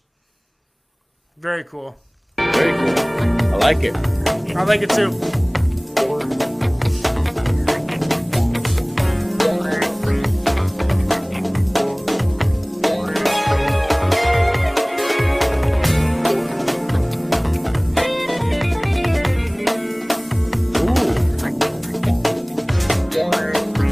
Very cool. Very cool. I like it. I like it too.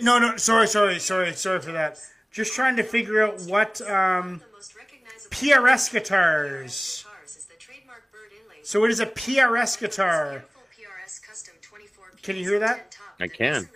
Muted. No, no, sorry, sorry, sorry, sorry for that. Just trying to figure out what um, PRS guitars. So it is a PRS guitar. Can you hear that? I can.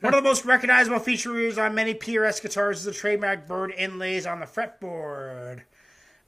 One of the most recognizable features on many PRS guitars is the trademark bird inlays on the fretboard.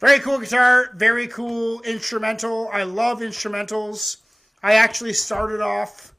Very cool guitar, very cool instrumental. I love instrumentals. I actually started off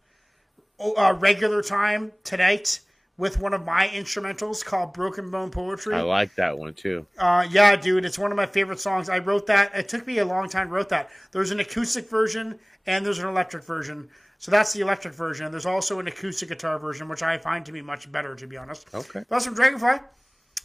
uh, regular time tonight with one of my instrumentals called Broken Bone Poetry. I like that one too. Uh, yeah, dude, it's one of my favorite songs. I wrote that. It took me a long time to wrote that. There's an acoustic version and there's an electric version. So that's the electric version. There's also an acoustic guitar version, which I find to be much better, to be honest. Okay. That's from Dragonfly.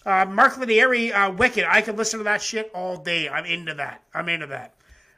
Uh, Mark Lettieri, uh, Wicked. I could listen to that shit all day. I'm into that. I'm into that.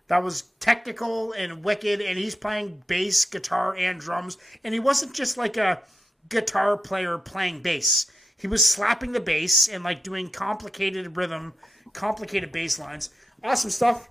That was technical and wicked, and he's playing bass, guitar, and drums. And he wasn't just like a guitar player playing bass. He was slapping the bass and like doing complicated rhythm, complicated bass lines. Awesome stuff.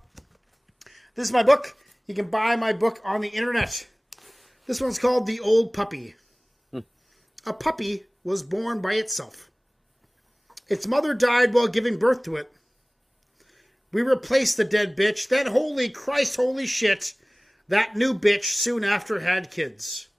This is my book. You can buy my book on the internet. This one's called The Old Puppy. A puppy was born by itself. Its mother died while giving birth to it. We replaced the dead bitch, then holy Christ, holy shit, that new bitch soon after had kids.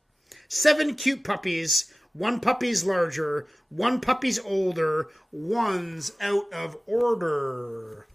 Seven cute puppies, one puppy's larger, one puppy's older, one's out of order.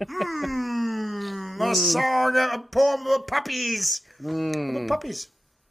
Mmm, a song, a poem about puppies. About hmm. puppies.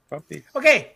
Puppy. Okay,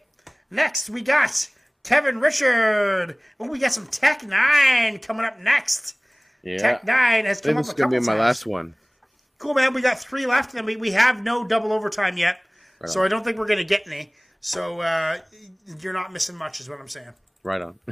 next we got Kevin Richard. Oh, we got some Tech N9ne coming up next. Yeah. Tech N9ne has I come think up this is gonna be my times. last one. Cool, man. We got three left, and we, we have no double overtime yet, so I don't think we're gonna get any. So uh, you're not missing much, is what I'm saying. Right on.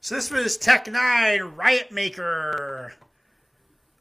So this was Tech N9ne Riot Maker.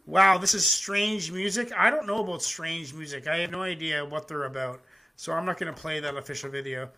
Wow, this is strange music. I don't know about strange music. I have no idea what they're about. So I'm not going to play that official video.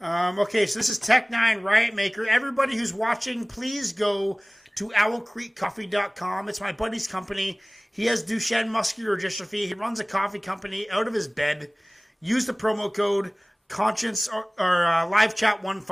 Um, okay, so this is Tech N9ne Riot Maker. Everybody who's watching, please go to owlcreekcoffee.com. It's my buddy's company. He has Duchenne muscular dystrophy. He runs a coffee company out of his bed. Use the promo code Conshinz or, or uh, live chat 15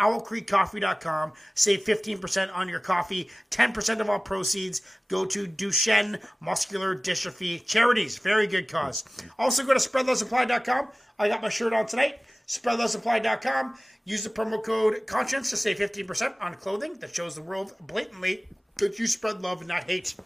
owlcreekcoffee.com save 15% on your coffee 10% of all proceeds go to duchenne muscular dystrophy charities very good cause also go to spreadlovesupply.com i got my shirt on tonight spreadlovesupply.com use the promo code Conshinz to save 15% on clothing that shows the world blatantly that you spread love and not hate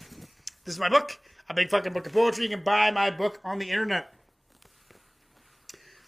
this is my book a big fucking book of poetry you can buy my book on the internet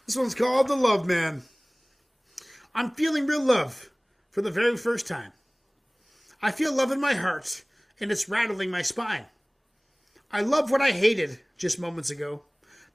this one's called The Love Man. I'm feeling real love for the very first time. I feel love in my heart, and it's rattling my spine. I love what I hated just moments ago.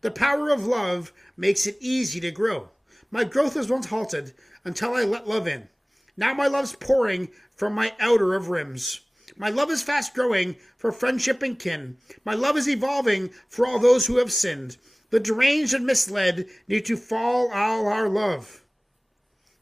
The power of love makes it easy to grow. My growth was once halted until I let love in. Now my love's pouring from my outer of rims. My love is fast growing for friendship and kin. My love is evolving for all those who have sinned. The deranged and misled need to fall all our love.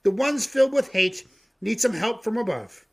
The ones filled with hate need some help from above.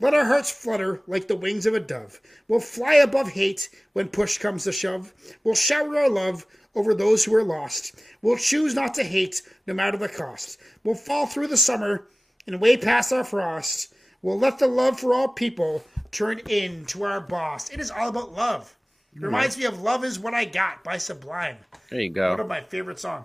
Let our hearts flutter like the wings of a dove. We'll fly above hate when push comes to shove. We'll shower our love over those who are lost. We'll choose not to hate no matter the cost. We'll fall through the summer and way past our frost. We'll let the love for all people turn into our boss. It is all about love. It reminds me of Love Is What I Got by Sublime. There you go. One of my favorite songs.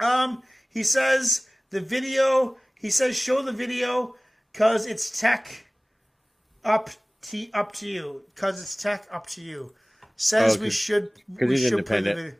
Um, he says the video. He says show the video because it's tech up to up to you. Because it's tech up to you. Says Oh, we 'cause- should. 'cause we he's should play the independent.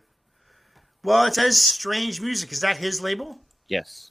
Well, it says strange music. Is that his label? Yes.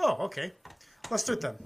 Oh, okay. Let's do it then.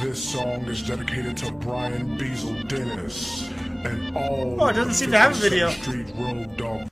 This song is dedicated to Brian Beazle Dennis and all. Oh, it doesn't seem to have a video. Street Rogue Dog.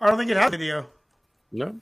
I don't think it has a video. No.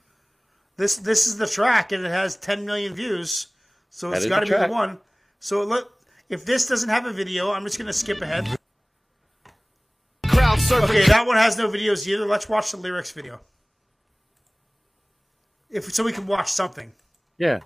This this is the track, and it has 10 million views, so That it's is got to be the one. So look, if this doesn't have a video, I'm just gonna skip ahead. Crowd surfing. Okay, that one has no videos either. Let's watch the lyrics video. If so, we can watch something. Yeah.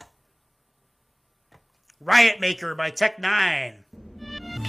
Riot Maker by Tech N9ne.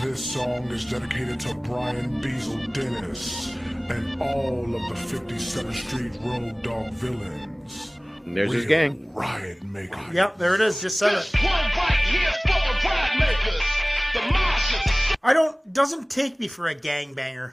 This song is dedicated to Brian Beazle Dennis and all of the 57th Street Rogue Dog villains. And there's his gang. Riot Maker. Yep, there it is. Just said it. One bite here for the ride makers. The I don't. Doesn't take me for a gangbanger.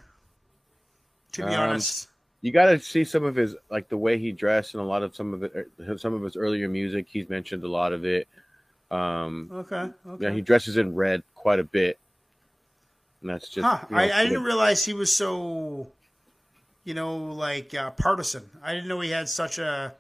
To be Um, honest. You got to see some of his like the way he dressed and a lot of some of it, er, some of his earlier music. He's mentioned a lot of it. Um, Okay. Okay. yeah, he dresses in red quite a bit, and that's just. Huh. you know, I, I didn't realize he was so, you know, like uh, partisan. I didn't know he had such a,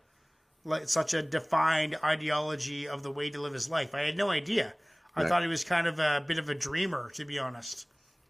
like such a defined ideology of the way to live his life. I had no idea. I Right. thought he was kind of a bit of a dreamer, to be honest.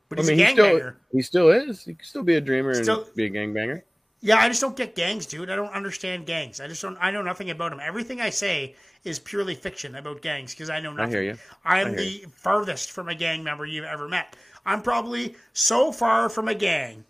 But I he's mean, a he still gangbanger. he still is. He can still be a dreamer Still- and be a gangbanger. Yeah, I just don't get gangs, dude. I don't understand gangs. I just don't. I know nothing about them. Everything I say is purely fiction about gangs because I know nothing. I hear you. I'm hear the farthest from a gang member you've ever met. I'm probably so far from a gang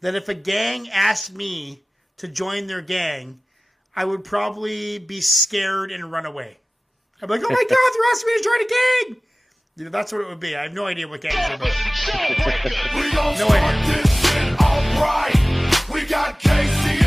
that if a gang asked me to join their gang, I would probably be scared and run away. I'm like, oh my god, they're asking me to join a gang. You know, that's what it would be. I have no idea what gangs are about. We gon' No start idea. this shit alright. We got KCMO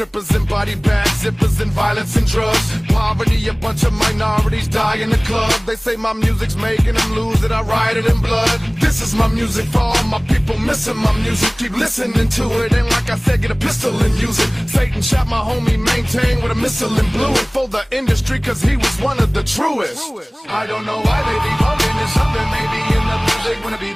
strippers and body bags, zippers and violence and drugs. Poverty, a bunch of minorities die in the club. They say my music's making them lose it. I ride it in blood. This is my music for all my people missing my music. Keep listening to it. And like I said, get a pistol and use it. Satan shot my homie, maintain with a missile and blew it for the industry, cause he was one of the truest. I don't know why they be bumping this something maybe in the music it be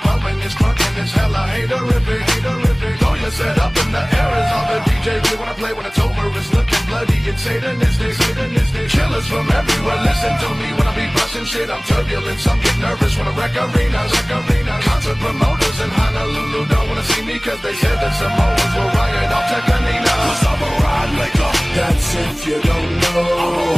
bumping this crunking this hella haterific, haterific. Throw your set up in the air is all the DJ do when I play when it's over. It's looking bloody and satanistic, satanistic. Killers from everywhere listen to me when I be busting shit. I'm turbulent, some get nervous when I wreck arenas, wreck arenas. Concert promoters in Honolulu don't wanna see me cause they said that Samoans will riot off Tecca Nina. Cause I'm a ride maker. That's if you don't know. I'm a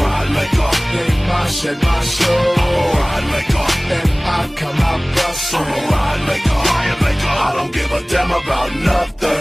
ride maker. They mosh at my show. I'm a ride maker. And I come out I'm a busting. ride maker. Riot maker. I don't give a damn about nothing.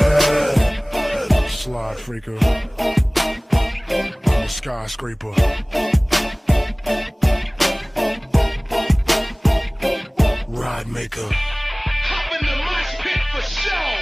Slide freaker. I'm a skyscraper. Ride maker. Hop in the mosh pit for show.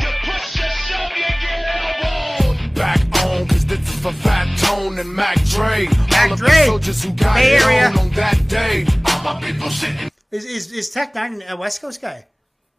You push your shove, you get elbowed. Back on, cause this is for Fat Tone and Mac Dre. Mac All of the soldiers who got Bay it Area. on on that day. All my people sitting Is is, is Tech N9ne a West Coast guy?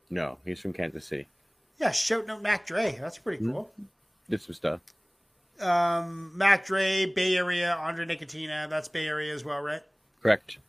No, he's from Kansas City. Yeah, shouting out Mac Dre. That's pretty cool. Did some stuff. Um, Mac Dre, Bay Area, Andre Nickatina. That's Bay Area as well, right? Correct.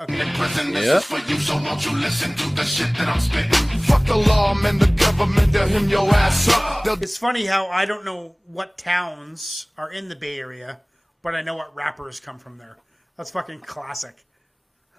Okay. prison. This Yep. is for you, so won't you listen to the shit that I'm spitting? Fuck the law, man, the government, they'll him your ass up. They'll It's funny how I don't know what towns are in the Bay Area, but I know what rappers come from there. That's fucking classic.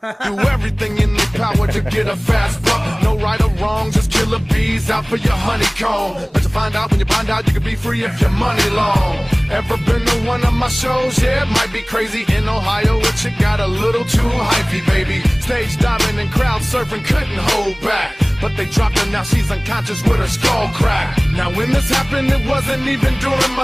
Do everything in their power to get a fast buck. No right or wrong, just killer bees out for your honeycomb. But you find out when you find out you can be free if your money long. Ever been to one of my shows? Yeah, it might be crazy in Ohio, but you got a little too hypey, baby. Stage diving and crowd surfing couldn't hold back. But they dropped her, now she's unconscious with her skull cracked. Now when this happened, it wasn't even during my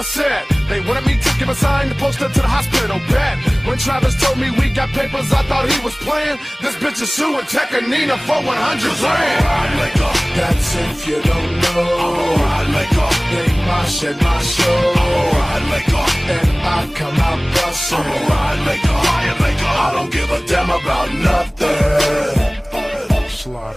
set. They wanted me to give a sign to post her to the hospital bed. When Travis told me we got papers, I thought he was playing. This bitch is suing Tecca Nina for 100 grand. Ride maker. That's if you don't know. I'm alright, Ride maker. They mosh at my show. I'm alright, Ride maker. And I come out busting. I'm a ride maker. Riot maker. I don't give a damn about nothing. Slide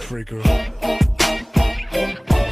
freaker.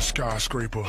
Skyscraper.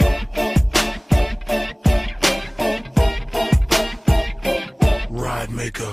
Ride maker.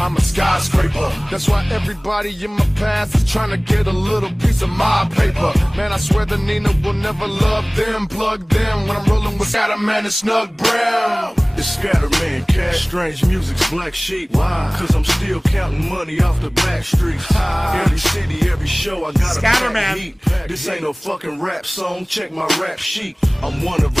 Skyscraper. That's why everybody in my past is trying to get a little piece of my paper. Man, I swear the Nina will never love them. Plug them when I'm rolling with Skatterman and Snug Brim. It's Skatterman, Cash Strange Music's Black Sheep. Why? Cause I'm still counting money off the back streets. Every city, every show, I got a Skatterman. pack heat. This ain't no fucking rap song, check my rap sheet. I'm one of a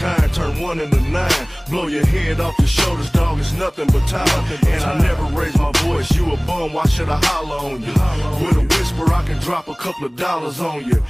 kind, turn one into nine. Blow your head off your shoulders, dog, it's nothing but time. And I never raise my voice, you a bum, why should I holler on you? With a whisper, I can drop a couple of dollars on you.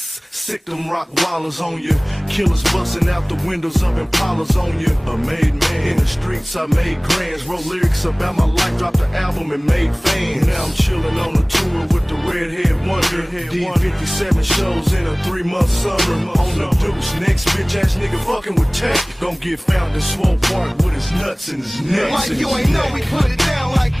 Sick them rock wallers on you. Killers busting out the windows of Impalas on you. A made man in the streets, I made grands. Wrote lyrics about my life, dropped the album and made fans. Now I'm chilling on a tour with the redhead wonder. Did 57 shows in a three month summer. On the deuce, next bitch ass nigga fucking with tech. Gon' get found in Swope Park with his nuts in his neck. Like you ain't know we put it down like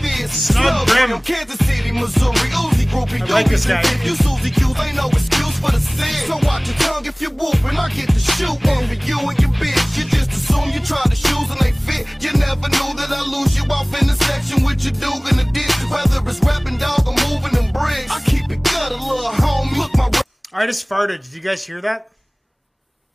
this. Snug Brim. from Kansas City, Missouri, Uzi groupie. I like this guy. You Susie Q's, ain't no excuse for the sin. So watch your tongue if you're whooping. I get to shoot and for you and your bitch. You just assume you try the shoes and they fit. You never knew that I lose you off in the section with your dude in the ditch. Whether it's rapping dog or moving them bricks. I keep it gutter, little homie. Look, my I just farted. Did you guys hear that?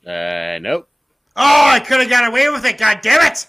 Uh, nope. Oh, I could have got away with it. God damn it!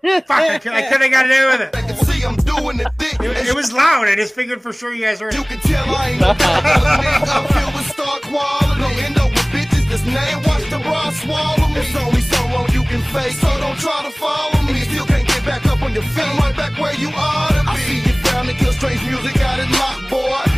Fuck, I could have got away with it. Can see I'm it. It was loud. I just figured for sure you guys heard You it. can tell I ain't no. I'm filled with star quality. No end up with bitches that's name. Watch the bra swallow me. It's only so long you can face. So don't try to follow me. Still can't get back up on your feet. Right back where you ought to be. I see you found it, kill strange music, got it locked, boy.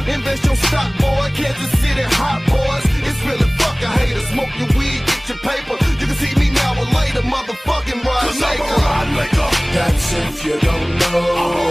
stock boy, Kansas City hot boys. It's really fuck a hater. Smoke your weed, get your paper. You can see me now or later, motherfucking ride Cause I'm a maker. ride maker. That's if you don't know.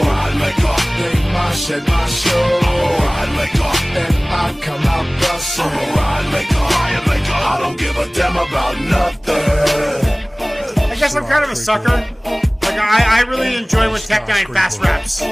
I'm a ride. They mosh at my show. I'm a oh, ride. And I come out I'm busting. a oh, ride maker. Ride. I don't give a damn about nothing. I guess I'm kind of a sucker. Like I, I really enjoy when Tech N9ne fast raps.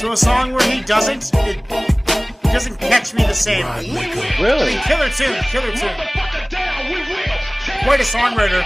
So a song where he doesn't, it, it doesn't catch me the same. Really? Killer tune, killer tune. Quite a songwriter.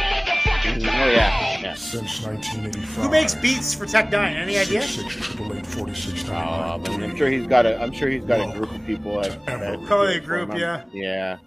Oh yeah. Yeah. Since 1985. Who makes beats for Tech N9ne? Any idea? 668 Uh, but I'm sure he's got a. I'm sure he's got a group of people that. that Probably a group, yeah. Yeah.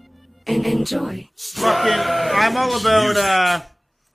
And Enjoy. Fucking, I'm all about. uh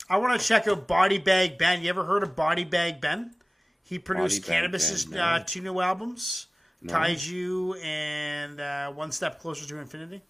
I want to check out Body Bag Ben. You ever heard of Body Bag Ben? He produced Body Cannabis's Ben, uh, two new albums, No. Kaiju and uh, One Step Closer to Infinity.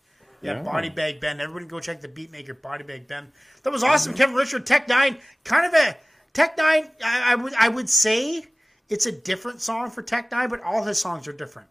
Yeah, No. Body Bag Ben. Everybody go check the Beatmaker Body Bag Ben. That was awesome. Kevin Richard, Tech N9ne, kind of a Tech N9ne. I, I would I would say it's a different song for Tech N9ne, but all his songs are different.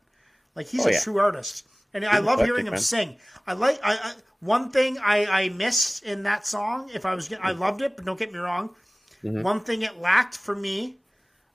Like he's Oh, a yeah. true artist, and I love hearing him man. sing. I like I, I one thing I I missed in that song. If I was I loved it, but don't get me wrong. Mhm. One thing it lacked for me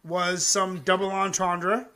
was some double entendre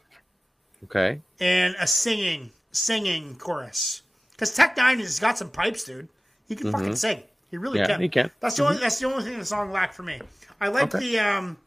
Okay. and a singing singing chorus. Because Tech N9ne has got some pipes, dude. He can fucking Mhm. sing. He really Yeah, can. he can. That's the only Mhm. that's the only thing the song lacked for me. I like Okay. the um,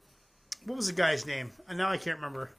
what was the guy's name? And now I can't remember.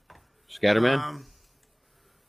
Skatterman. Um,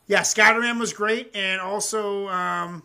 yeah, Skatterman was great, and also um,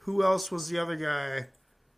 who else was the other guy?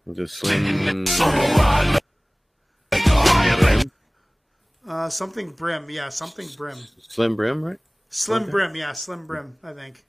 the Slim. Uh, something Brim, yeah, something Brim. Slim Brim, right? Slim Okay. Brim, yeah, Slim Brim, I think.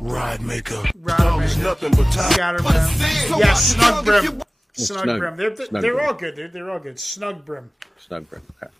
Ride maker. Ride Dog is nothing but time. Skatterman. Yeah, Snug Brim. Snug, Snug- Brim. They're, they're, they're Brim. all good, dude. They're all good. Snug Brim. Snug Brim. Okay.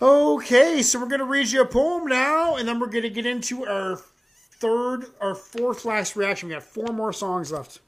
Okay, so we're gonna read you a poem now, and then we're gonna get into our third, our fourth last reaction. We got four more songs left.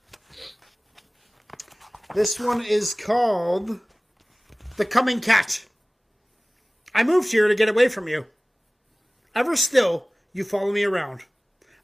This one is called "The Coming Cat." I moved here to get away from you. Ever still, you follow me around.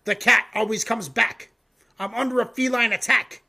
The cat always comes back. I'm under a feline attack.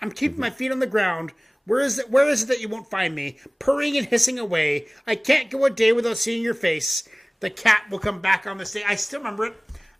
I'm keeping my mhm. feet on the ground. Where is it? Where is it that you won't find me? Purring and hissing away. I can't go a day without seeing your face. The cat will come back on this day. I still remember it.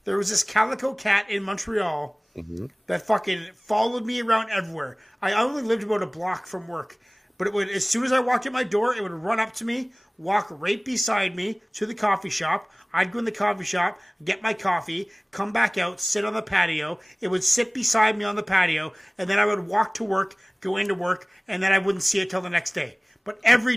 There was this calico cat in Montreal mm-hmm. that fucking followed me around everywhere. I only lived about a block from work, but it would as soon as I walked in my door, it would run up to me, walk right beside me to the coffee shop. I'd go in the coffee shop, get my coffee, come back out, sit on the patio. It would sit beside me on the patio, and then I would walk to work, go into work, and then I wouldn't see it till the next day. But every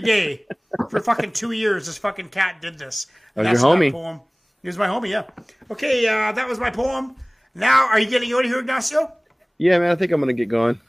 day for fucking two years, this fucking cat did this. That was That's your my homie. Poem. He was my homie, yeah. Okay, uh, that was my poem. Now, are you getting out of here, Ignacio? Yeah, man. I think I'm gonna get going.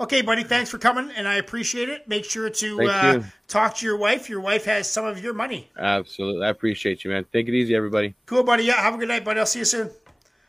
Okay, buddy, thanks for coming, and I appreciate it. Make sure to uh, talk to your wife. Your wife has some of your money. Absolutely. I appreciate you, man. Take it easy, everybody. Cool, buddy. Yeah, have a good night, buddy. I'll see you soon.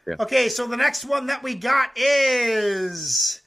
Yeah. Okay, so the next one that we got is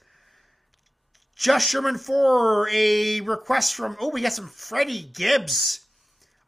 Just Sherman for a request from, oh, we got some Freddie Gibbs.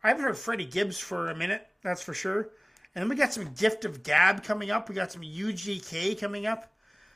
I haven't heard Freddie Gibbs for a minute, that's for sure. And then we got some Gift of Gab coming up. We got some UGK coming up.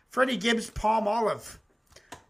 Freddie Gibbs, Palmolive.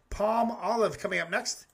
Palmolive coming up next.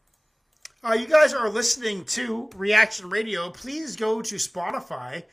Uh, you guys are listening to Reaction Radio. Please go to Spotify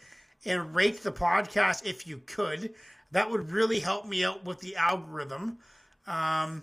and rate the podcast if you could. That would really help me out with the algorithm. Um,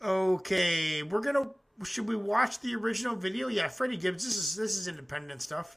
okay, we're gonna. Should we watch the original video? Yeah, Freddie Gibbs. This is this is independent stuff.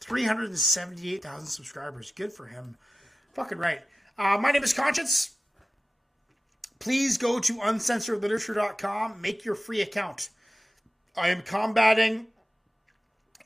Three hundred and seventy-eight thousand subscribers. Good for him. Fucking right. Uh, my name is Conshinz. Please go to uncensoredliterature.com. Make your free account. I am combating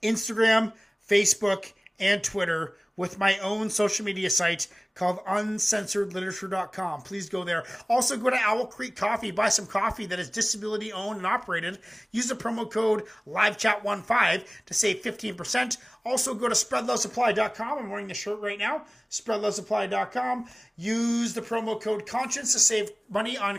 Instagram, Facebook, and Twitter with my own social media site called uncensoredliterature.com. Please go there. Also, go to Owl Creek Coffee, buy some coffee that is disability owned and operated. Use the promo code LiveChat15 to save 15%. Also, go to spreadlovesupply.com. I'm wearing the shirt right now. Spreadlovesupply.com. Use the promo code Conshinz to save money on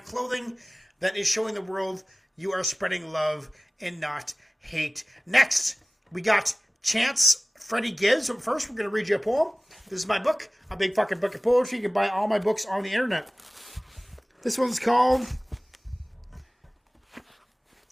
clothing that is showing the world you are spreading love and not hate. Next, we got Chance Freddie Gibbs. But first, we're going to read you a poem. This is my book, a big fucking book of poetry. You can buy all my books on the internet. This one's called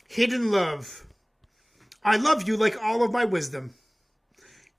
Hidden Love. I love you like all of my wisdom.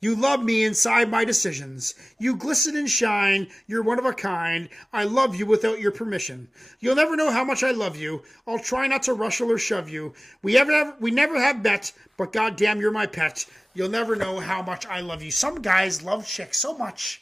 You love me inside my decisions. You glisten and shine. You're one of a kind. I love you without your permission. You'll never know how much I love you. I'll try not to rustle or shove you. We ever have, we never have bet, but goddamn, you're my pet. You'll never know how much I love you. Some guys love chicks so much,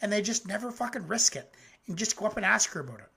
and they just never fucking risk it and just go up and ask her about it.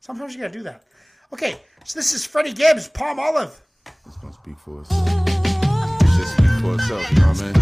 Sometimes you gotta do that. Okay, so this is Freddie Gibbs, Palmolive. It's gonna speak for itself. It should speak for itself, you know what I mean?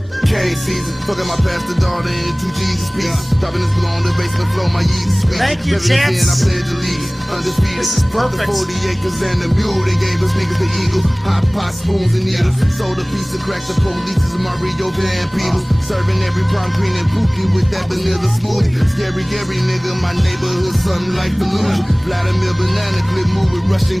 Cane season, fucking my pastor daughter into Jesus peace. Dropping this below on the basement floor, my Yeezy sweet. Thank you, Reverend Chance. I pledge allegiance, undisputed. This is perfect. The 40 acres and the mule, they gave us niggas the eagle. Hot pot spoons and needles. Sold a piece of crack to police is Mario Van Peebles. Uh-huh. Serving every prom queen and pookie with that vanilla smoothie. Scary Gary nigga, my neighborhood, something like Fallujah. Uh-huh. Vladimir banana clip move with Russian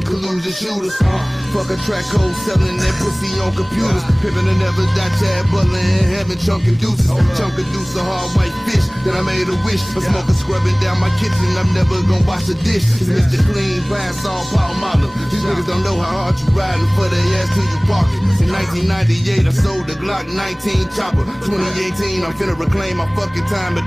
collusion shooters. Uh, fuck a track code selling that pussy on computers. Pimpin' to never die, Chad Butler in heaven, chunkin' deuces. Chunk a deuce of hard white fish. Then I made a wish. A smoker scrubbing down my kitchen. I'm never gonna wash a dish. It's Mr. Clean, pass all palm olive. These niggas don't know how hard you riding for their ass till you park it. In 1998, I sold the Glock 19 chopper. 2018, I'm finna reclaim my fucking time to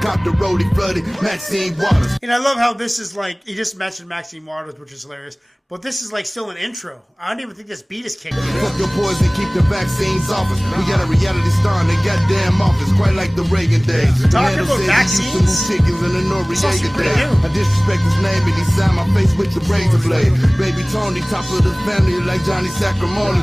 cop the roadie flooded Maxine Waters. And I love how this is like he just mentioned Maxine Waters, which is hilarious. But this is like still an intro. I don't even think this beat is kicking. Fuck your poison, keep the vaccines off us. We got a reality star in the goddamn office, quite like the Reagan days. Talking about he used to chickens in the Noriega pretty. I disrespect his name and he signed my face with the razor blade. Baby Tony, top of the family like Johnny Sacrimoni.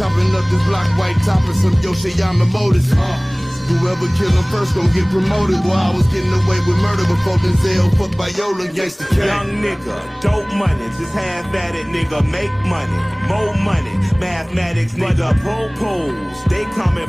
Chopping up this block white top and some Yoshiyama motors. Uh. Whoever kill him first gon' get promoted. While I was getting away with murder before Denzel fucked Viola Gangsta K. Young nigga, dope money, just half at it, nigga, make money, more money, mathematics, nigga. They coming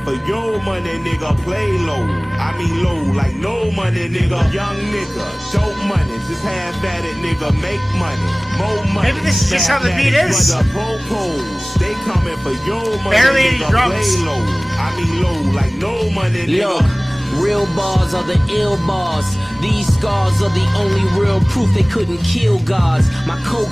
for your money, nigga, play low. I mean low, like no money, nigga. Young nigga, dope money, just half at it, nigga, make money, more money. Maybe this is just how the beat mathematics, is. nigga, propose. They coming for your money, Barely any nigga, drums. play low. I mean low, like no money, nigga. Look, real bars are the ill bars. These scars are the only real proof they couldn't kill gods. My coke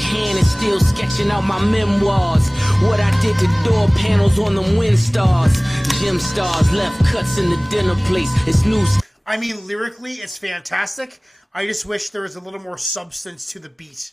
hand is still sketching out my memoirs. What I did to door panels on them wind stars. Gym stars left cuts in the dinner place. It's new. I mean, lyrically, it's fantastic. I just wish there was a little more substance to the beat.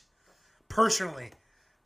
Personally.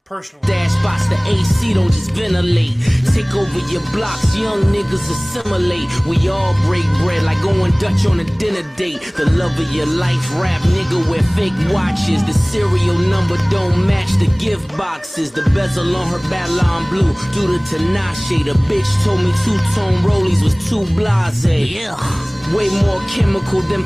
Personally. Dash spots the AC don't just ventilate. Take over your blocks, young niggas assimilate. We all break bread like going Dutch on a dinner date. The love of your life, rap nigga wear fake watches. The serial number don't match the gift boxes. The bezel on her Babylon blue due to Tinashe. The bitch told me two tone rollies was too blase. Yeah. Way more chemical than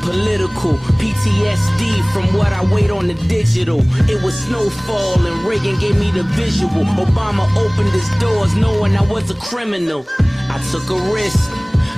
political. PTSD from what I wait on the digital. It was snowfall and Reagan gave me the visual. Obama opened his doors knowing I was a criminal. I took a risk.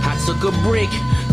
I took a brick.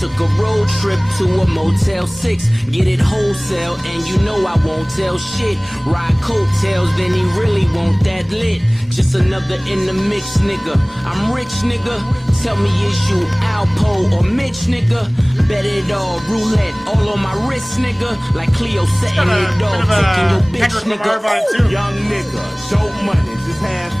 Took a road trip to a Motel 6. Get it wholesale, and you know I won't tell shit. Ride coattails, then he really won't that lit. Just another in the mix, nigga. I'm rich, nigga. Tell me, is you Alpo or Mitch, nigga? Bet it all, roulette, all on my wrist, nigga. Like Cleo setting it off, bit of a taking your bitch, nigga. too. Young nigga, dope money, just half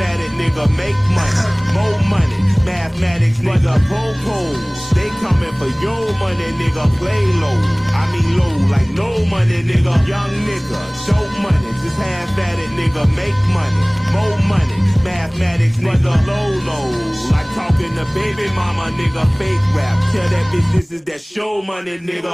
at it, nigga, make money, more money, mathematics, nigga, propose. They coming for your money, nigga, play low. I mean low, like no money, nigga. Young nigga, show money, just half at it, nigga, make money, more money, mathematics, nigga, low, low. Like talking to baby mama, nigga, fake rap. Tell that bitch this is that show money, nigga.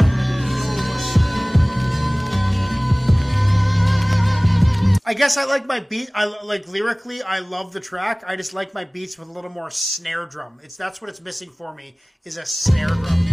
I guess I like my beat. I like lyrically. I love the track. I just like my beats with a little more snare drum. It's that's what it's missing for me is a snare drum.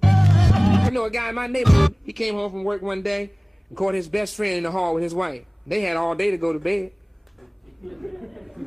I know a guy in my neighborhood. He came home from work one day and caught his best friend in the hall with his wife. They had all day to go to bed.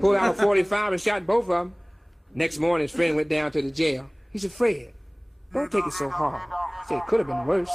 Pulled out a 45 and shot both of them. Next morning, his friend went down to the jail. He said, Fred, don't take it so hard. He said, it could have been worse.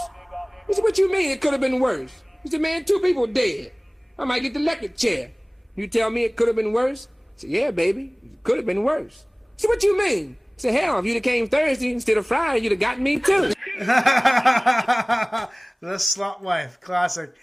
Said, what you mean it could have been worse? He said, man, two people dead. I might get the electric chair. You tell me it could have been worse? He said, yeah, baby, it could have been worse. He said, what you mean? said, hell, if you'd have came Thursday instead of Friday, you'd have gotten me too. the Slut Wife, classic.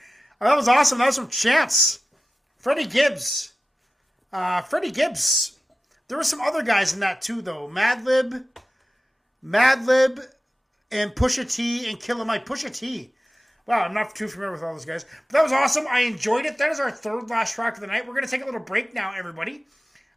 Oh, that was awesome. That was from Chance. Freddie Gibbs. Uh, Freddie Gibbs. There were some other guys in that too, though. Madlib, Madlib, and Pusha T and Killer Mike. Pusha T. Wow, I'm not too familiar with all those guys. But that was awesome. I enjoyed it. That is our third last track of the night. We're going to take a little break now, everybody.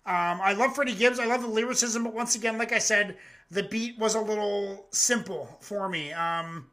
Um, I love Freddie Gibbs. I love the lyricism, but once again, like I said, the beat was a little simple for me. Um,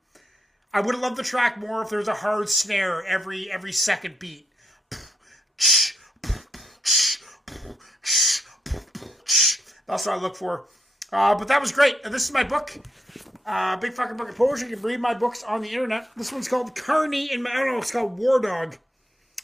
I would have loved the track more if there was a hard snare every every second beat. That's what I look for. Uh, but that was great. This is my book. Uh, big fucking book of poetry. You can read my books on the internet. This one's called Carney and I don't know. It's called War Dog.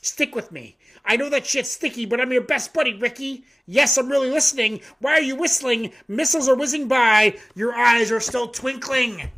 Stick with me. I know that shit's sticky, but I'm your best buddy, Ricky. Yes, I'm really listening. Why are you whistling? Missiles are whizzing by. Your eyes are still twinkling.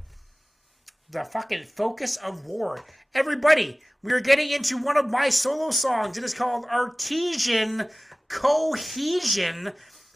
The fucking focus of war. Everybody, we are getting into one of my solo songs. It is called Artesian Cohesion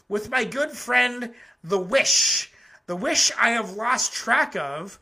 with my good friend, The Wish. The Wish I have lost track of,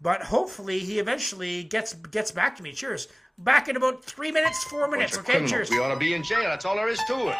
but hopefully he eventually gets gets back to me. Cheers. Back in about three minutes, four minutes. Bunch Okay, criminals. cheers. We ought to be in jail. That's all there is to it.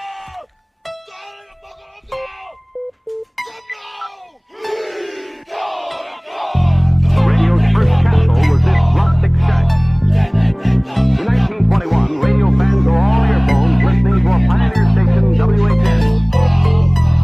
Radio's first castle was this rustic shack. In 1921, radio fans were all earphones listening to a pioneer station, WHS.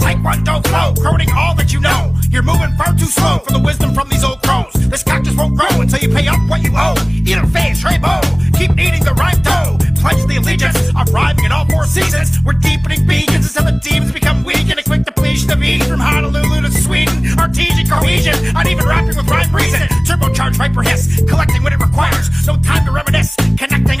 Taekwondo flow, quoting all that you know. You're moving far too slow for the wisdom from these old crows. This cactus won't grow until you pay up what you owe. Either face, Trebo, oh. keep kneading the rhyme dough. Pledge the allegiance rhyming in all four seasons. We're deepening beacons until the demons become weak and a quick depletion of ease from Honolulu to Sweden. Artesian cohesion, uneven rapping with rhyme reason. Turbocharged viper hiss, collecting what it requires. No time to reminisce, connecting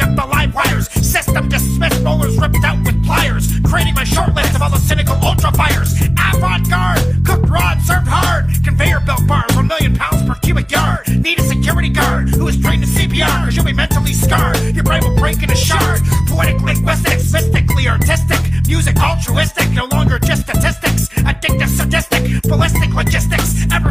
up the live wires. System dismissed, bowlers ripped out with pliers. Creating my short list of all the cynical ultra fires. Avant garde, cooked raw served hard. Conveyor belt bars, one million pounds per cubic yard. Need a security guard who is trained in CPR, cause you'll be mentally scarred. Your brain will break into shards. Poetic linguistics, mystically artistic. Music altruistic, no longer just statistics. Addictive, sadistic, ballistic logistics. Ever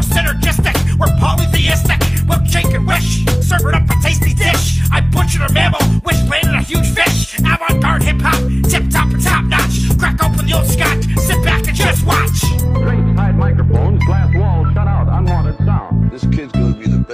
synergistic, we're polytheistic. We'll shake and wish, serve it up a tasty dish. I butchered a mammal, wish landed a huge fish. Avant garde hip hop, tip top and top notch. Crack open the old scotch, sit back and just watch. Drapes hide microphones, glass walls shut out unwanted sound. This kid's gonna be the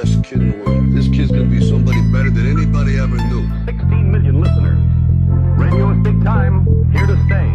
best kid in the world. This kid's gonna be somebody better than anybody ever knew. 16 million listeners. Radio is big time, here to stay.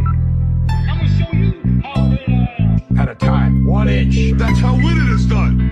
I'm gonna show you how At a time, one inch. That's how winning is done.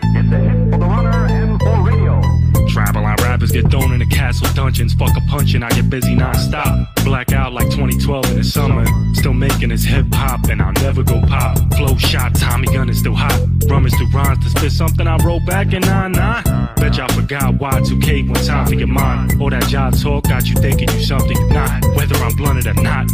Rappers get thrown in the castle dungeons. Fuck a punchin', I get busy non-stop. Black out like 2012 in the summer. Still making this hip hop, and I'll never go pop. Flow shot, Tommy gun is still hot. Rummage through rhymes to spit something I wrote back in 99. Bet y'all forgot Y2K one time for your mind. All that job talk got you thinking you something you're not. Whether I'm blunted or not.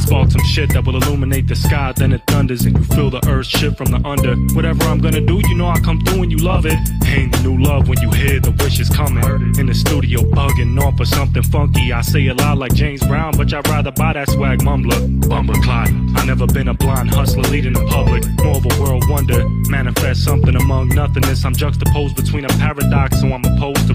Spark some shit that will illuminate the sky, then it thunders, and you feel the earth shift from the under. Whatever I'm gonna do, you know I come through and you love it. Ain't new love when you hear the wishes coming. In the studio bugging off for something funky. I say a lot like James Brown, but I'd rather buy that swag mumbler. Bumble clot. I never been a blind hustler leading the public. More of a world wonder. Manifest something among nothingness. I'm juxtaposed between a paradox, so I'm opposed to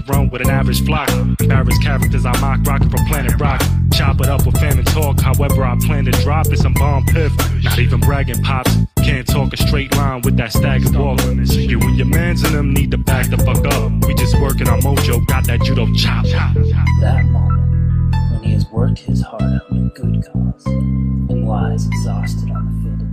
run with an average flock. Embarrassed characters I mock, rocking from Planet Rock. Chop it up with famine talk. However, I plan to drop it some bomb piff. Not even bragging pops. Can't talk a straight line with that staggered walk. You and your mans and them need to back the fuck up. We just working our mojo, got that judo chop. That moment, when he has worked his heart out in good cause, and lies exhausted on the field of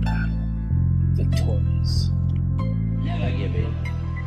battle, victorious. Never give in.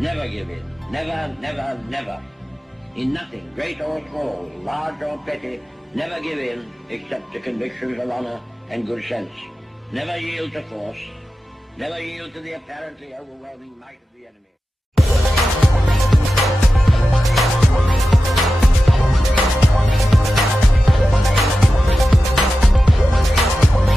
Never give in. Never, never, never. In nothing, great or small, large or petty, never give in except to convictions of honor and good sense. Never yield to force. Never yield to the apparently overwhelming might of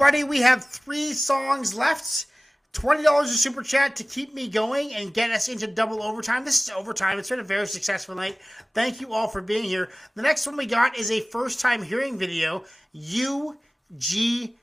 everybody? We have three songs left. Twenty dollars a super chat to keep me going and get us into double overtime. This is overtime. It's been a very successful night. Thank you all for being here. The next one we got is a first time hearing video. UGK.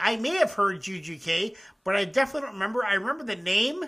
I may have heard UGK, but I definitely don't remember. I remember the name,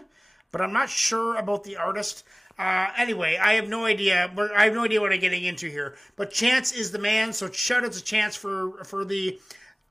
but I'm not sure about the artist. Uh, anyway, I have no idea. I have no idea what I'm getting into here. But Chance is the man, so shout out to Chance for for the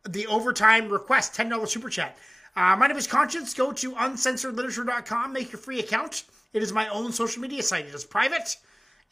the overtime request, ten dollars super chat. Uh, my name is Conshinz. Go to uncensoredliterature.com, make your free account. It is my own social media site. It is private,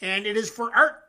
and it is for art,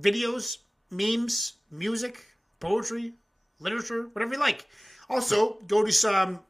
videos, memes, music, poetry, literature, whatever you like. Also, go to some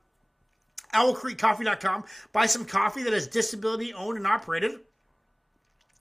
owlcreekcoffee.com, buy some coffee that is disability owned and operated.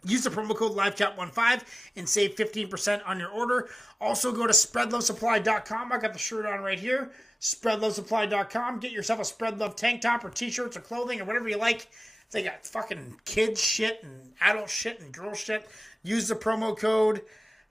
Use the promo code LiveChat15 and save 15% on your order. Also, go to spreadlovesupply.com. I got the shirt on right here. Spreadlovesupply.com. Get yourself a Spread Love tank top or t shirts or clothing or whatever you like. They got fucking kids shit and adult shit and girl shit. Use the promo code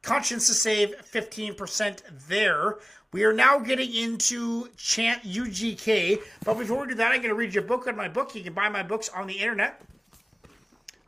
Conshinz to save 15% there. We are now getting into Chant UGK. But before we do that, I'm going to read your book on my book. You can buy my books on the internet.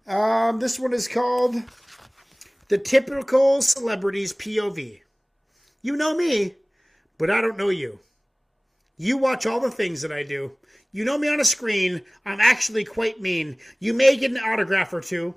Um, this one is called The Typical Celebrities POV. You know me, but I don't know you. You watch all the things that I do. You know me on a screen. I'm actually quite mean. You may get an autograph or two.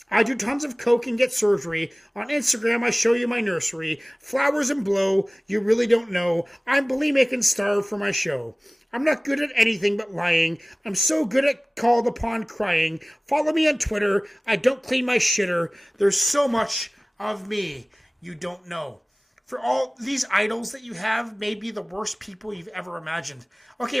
I do tons of coke and get surgery. On Instagram, I show you my nursery. Flowers and blow, you really don't know. I'm bulimic and starve for my show. I'm not good at anything but lying. I'm so good at called upon crying. Follow me on Twitter. I don't clean my shitter. There's so much of me you don't know. For all these idols that you have may be the worst people you've ever imagined. Okay,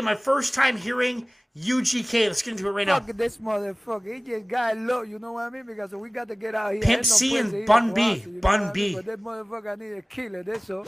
my first time hearing UGK. Let's get into it right now. Fuck this motherfucker. He just got low, you know what I mean? Because we got to get out here. Pimp Ain't no C and Bun B. Guasi, you know Bun what I B. mean? But that motherfucker, need a killer. That's all.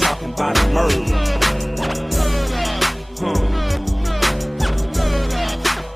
Talking about murder.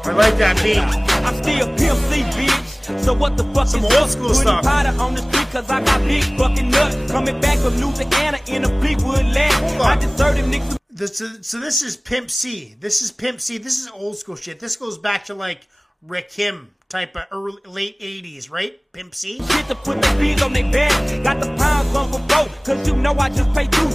I like that beat. I'm still Pimp C, bitch. So what the fuck Some is old up? school Putting stuff. powder on the street cause I got big fucking nuts. Coming back from Louisiana in a Fleetwood land. I deserted niggas. This, so, so this is Pimp C. This is Pimp C. This is old school shit. This goes back to like Rick Kim type of early late '80s, right? Pimp C. Shit to put the bees on their back. Got the pounds on for broke, cause you know I just pay due.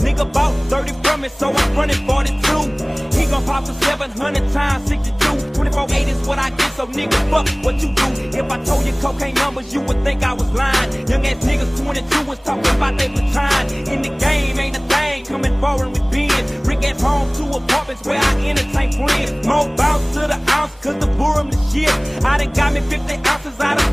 Nigga bought 30 from it, so I'm running 42. He gon' pop for 700 times 62. 24-8 is what I get, so nigga, fuck what you do. If I told you cocaine numbers, you would think I was lying. Young ass niggas 22 was talking about they baton. In the game, ain't a thing coming forward with beans. Home, two apartments where I entertain friends. More bounce to the ounce, cause the boom the shit. I done got me 50 ounces out of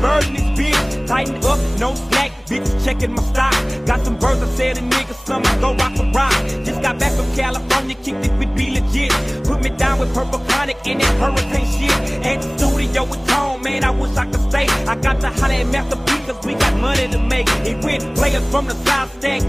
bird in this bitch. Tighten up, no slack, bitches checking my stock. Got some birds, I said a nigga, I go rock a rock. Just got back from California, kicked it with be legit. Put me down with purple chronic and that hurricane shit. At the studio with Tone, man, I wish I could stay. I got the holler at Master cause we got money to make. It went players from the South stack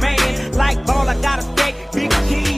man. Like ball, I got a stack, big cheese,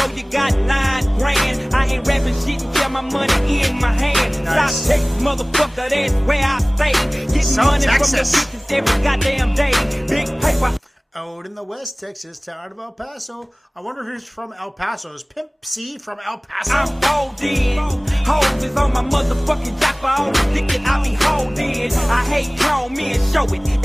show, you got nine grand. I ain't rapping shit until my money in my hand. Nice. South Texas, motherfucker, that's where I stay. Getting South money Texas. from the bitches every goddamn day. Big paper. Out in the West Texas town of El Paso. I wonder who's from El Paso. Is Pimp C from El Paso? I'm folding. Hoes is on my motherfucking jock for all the dick that I be holding. I hate grown men, show it.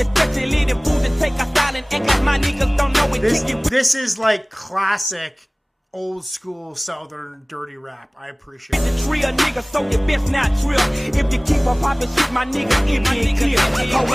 Especially the fools that take our style and act like my niggas don't know it. This, it this is like classic old school southern dirty rap. I appreciate it. a nigga, so you best not. If you keep popping shit, my nigga. Hoe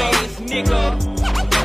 ass, nigga,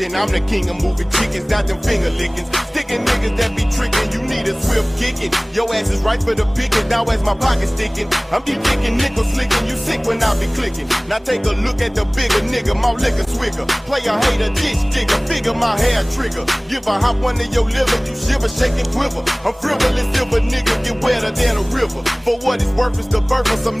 and I'm the king of moving chickens, not them finger lickings. Sticking niggas that be tricking, you need a swift kicking. Your ass is right for the picking, now as my pocket sticking. I'm be kicking nickel slicking, you sick when I be clicking. Now take a look at the bigger nigga, my liquor swigger. Player hater, ditch digger, figure my hair trigger. Give a hop one to your liver, you shiver, shake and quiver. I'm frivolous, silver nigga, get wetter than a river. For what it's worth, it's the birth of some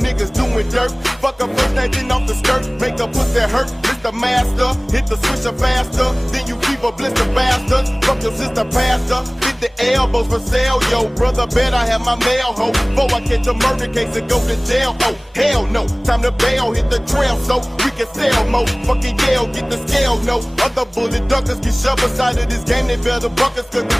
niggas doing dirt. Fuck a first, that then off the skirt, make a pussy hurt. Mr. Master, hit the switcher faster, then you keep a blister bastard. Fuck your sister faster the elbows for sale, yo. Brother, bet I have my mail, ho. Before I catch a murder case and go to jail, oh. Hell no, time to bail, hit the trail so we can sell mo. Fucking yell, get the scale, no. Other bullet duckers get shoved aside of this game, they feel the buckets, cause the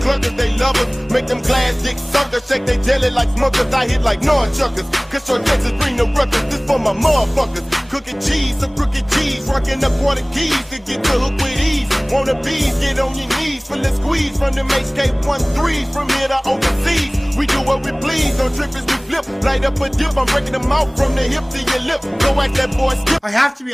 cluckers, they love us. Make them glass dick suckers, shake they jelly like smokers. I hit like nunchuckers, cause your Texas bring the ruckus. This for my motherfuckers. Cookin' cheese, some crooked cheese, rockin' up water keys to get the hook with ease. Wanna bees, get on your knees, for the squeeze from the HK1 HK13s from here to overseas. We do what we please, don't trip as we flip. Light up a dip, I'm breaking them out from the hip to your lip. Go at that boy skip. I have to be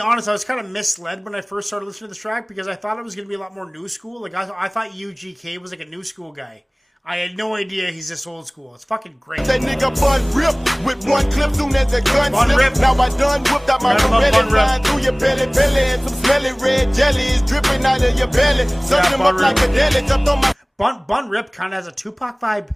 honest, I was kind of misled when I first started listening to this track because I thought it was going to be a lot more new school. Like, I, I thought UGK was like a new school guy. I had no idea he's this old school. It's fucking great. That nigga bun rip with one clip soon as the gun Bun slip. rip. Now I done whipped out my Gotta love Pirelli, Bun Rip. flying through your belly, belly, and some smelly red jelly is dripping out of your belly. Them Bun up like a deli, jumped on my Bun Bun Rip kind of has a Tupac vibe.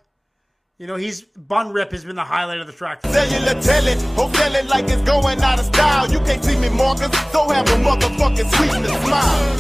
You know, he's Bun Rip has been the highlight of the track. cellular telly. Ho selling like it's going out of style. You can't see me, Marcus, so have a motherfucking sweetness smile.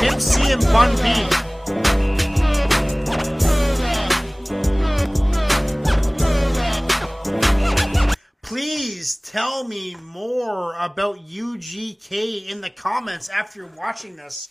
Pimp C and Bun B. Please tell me more about UGK in the comments after watching this.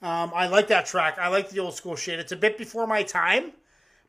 Um, I like that track. I like the old school shit. It's a bit before my time,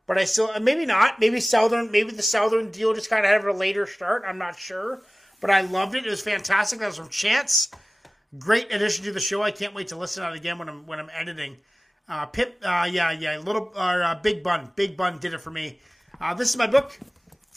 but I still maybe not. Maybe Southern. Maybe the Southern deal just kind of had a later start. I'm not sure, but I loved it. It was fantastic. That was from Chance. Great addition to the show. I can't wait to listen to it again when I'm when I'm editing. Uh, Pip, uh, yeah, yeah, little uh, Big Bun, Big Bun did it for me. Uh, this is my book,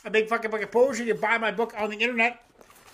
a big fucking book of poetry. You can buy my book on the internet.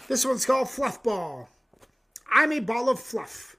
This one's called Fluff Ball. I'm a ball of fluff.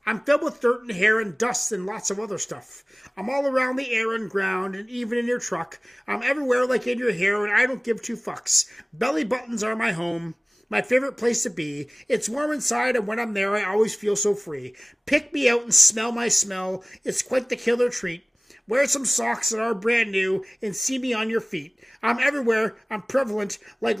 I'm filled with dirt and hair and dust and lots of other stuff. I'm all around the air and ground and even in your truck. I'm everywhere like in your hair and I don't give two fucks. Belly buttons are my home. My favorite place to be. It's warm inside, and when I'm there, I always feel so free. Pick me out and smell my smell. It's quite the killer treat. Wear some socks that are brand new and see me on your feet. I'm everywhere. I'm prevalent, like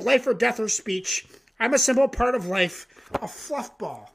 life or death or speech. I'm a simple part of life, a fluff ball.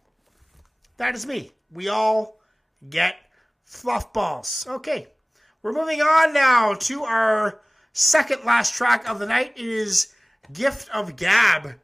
That is me. We all get fluff balls. Okay, we're moving on now to our second last track of the night. It is Gift of Gab.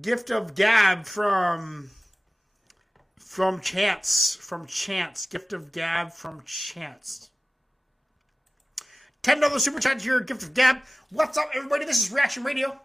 Gift of Gab from from Chance. From Chance. Gift of Gab from Chance. $10 super chat here, Gift of Gab. What's up, everybody? This is Reaction Radio.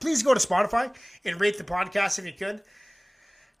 Please go to Spotify and rate the podcast if you could.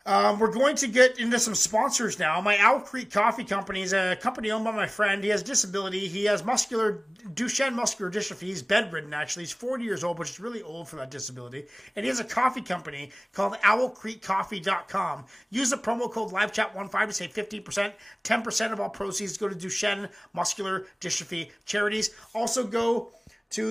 Um, we're going to get into some sponsors now. My Owl Creek Coffee Company is a company owned by my friend. He has disability. He has muscular Duchenne muscular dystrophy. He's bedridden. Actually, he's 40 years old, which is really old for that disability. And he has a coffee company called OwlCreekCoffee.com. Use the promo code LiveChat15 to save 15%. 10% of all proceeds go to Duchenne muscular dystrophy charities. Also go to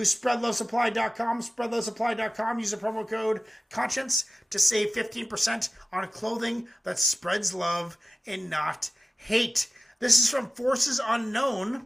spreadlovesupply.com, spreadlovesupply.com. Use the promo code Conshinz to save 15% on clothing that spreads love and not hate. This is from Forces Unknown,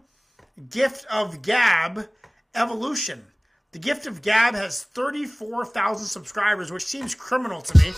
Gift of Gab Evolution. The Gift of Gab has 34,000 subscribers, which seems criminal to me.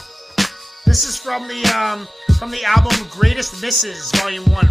This is from the um, from the album Greatest Misses, Volume 1.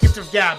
Gift of Gab.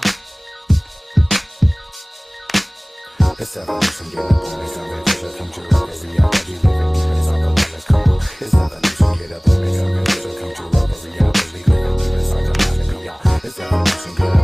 It's evolution, get up on your future up every reality living come on. It's evolution, get up on your future up every reality living come on. It's evolution, get up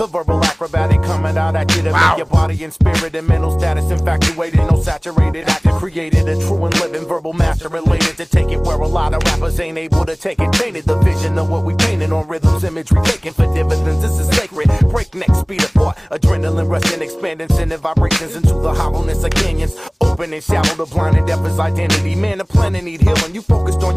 The verbal acrobatic coming out at you to make your body and spirit and mental status infatuated, no saturated, active, created a true and living verbal master related to take it where a lot of rappers ain't able to take it. Painted the vision of what we painted on rhythms, imagery taken for dividends. This is sacred. Breakneck speed of thought, adrenaline rushing, expanding, sending vibrations into the hollowness of canyons. Open and shallow, the blind and deaf is identity. Man, the planet need healing. You focused on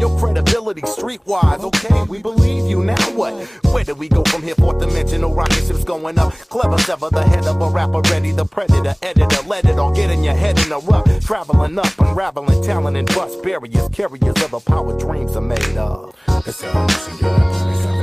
your credibility, streetwise. Okay, we believe you. Now what? Where do we go from here? Fourth dimensional rocket ships going up. Clever sever the head of a rapper, ready the predator, editor. Let it all get in your head in a rough. Traveling up, unraveling talent and bust barriers. Carriers of the power dreams are made of. It's evolution,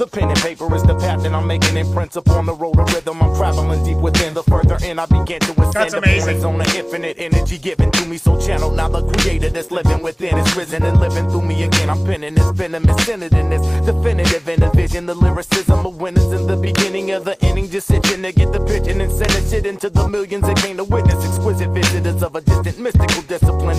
The pen and paper is the path that I'm making imprints upon the road of rhythm. I'm traveling deep within. The further in I begin to ascend, That's the amazing. on the infinite energy given to me. So channel now the creator that's living within is risen and living through me again. I'm penning this venomous centered in this definitive in the vision. The lyricism of winners in the beginning of the inning. Just itching to get the pitching and sending shit into the millions that came to witness. Exquisite visitors of a distant mystical discipline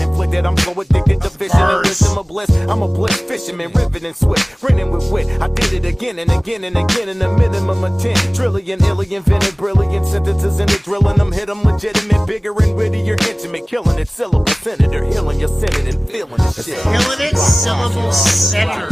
inflicted. I'm so addicted to fishing and wisdom of bliss. I'm a bliss fisherman, riveting swift, grinning with wit. I did it again and again and again in a minimum of 10 trillion, illy invented, brilliant sentences in the drilling them. Hit them legitimate, bigger and wittier, intimate, killing it. Syllable senator, healing your senate and feeling the shit. Killing it, syllable senator.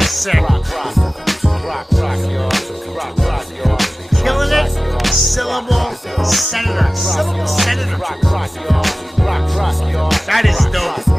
Is sick. Killing it, syllable senator. Syllable senator. That is dope.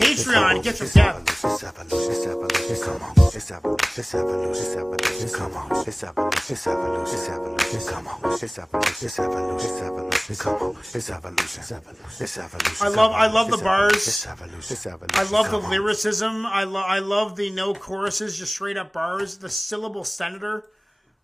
Patreon, get your cap. I love I love the bars. I love the lyricism. I love I love the no choruses, just straight up bars. The syllable senator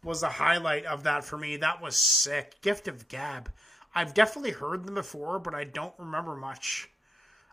was the highlight of that for me. That was sick. Gift of Gab. I've definitely heard them before, but I don't remember much.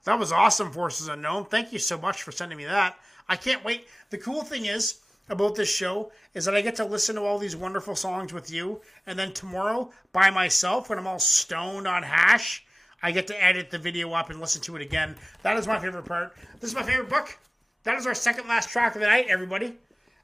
That was awesome, Forces Unknown. Thank you so much for sending me that. I can't wait. The cool thing is about this show is that I get to listen to all these wonderful songs with you, and then tomorrow by myself when I'm all stoned on hash, I get to edit the video up and listen to it again. That is my favorite part. This is my favorite book. That is our second last track of the night, everybody.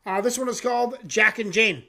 Uh, this one is called Jack and Jane.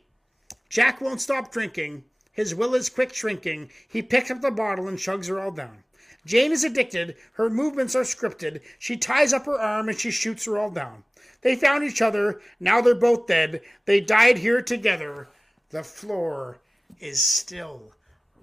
Jack won't stop drinking. His will is quick shrinking. He picks up the bottle and chugs her all down. Jane is addicted. Her movements are scripted. She ties up her arm and she shoots her all down. They found each other. Now they're both dead. They died here together. The floor is still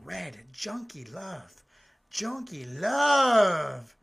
red. Junkie love. Junkie love.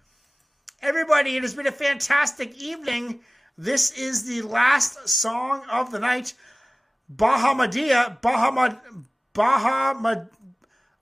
Everybody, it has been a fantastic evening. This is the last song of the night. Bahamadia, Bahamad, Bahamad,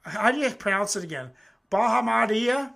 how do you pronounce it again? Bahamadia,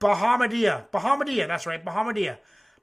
Bahamadia, Bahamadia, that's right, Bahamadia.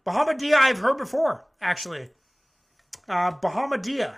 Bahamadia I've heard before, actually. Uh, Bahamadia.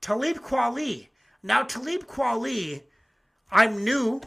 Talib Kweli. Now, Talib Kweli, I'm new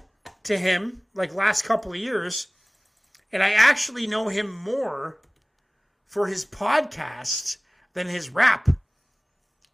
to him, like last couple of years, and I actually know him more for his podcast than his rap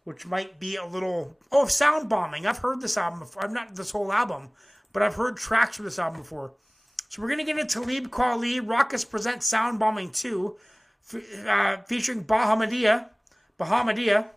which might be a little oh sound bombing. I've heard this album before. I've not this whole album, but I've heard tracks from this album before. So we're gonna get into Talib Kweli. Rawkus presents Sound Bombing 2, f- uh, featuring Bahamadia, Bahamadia,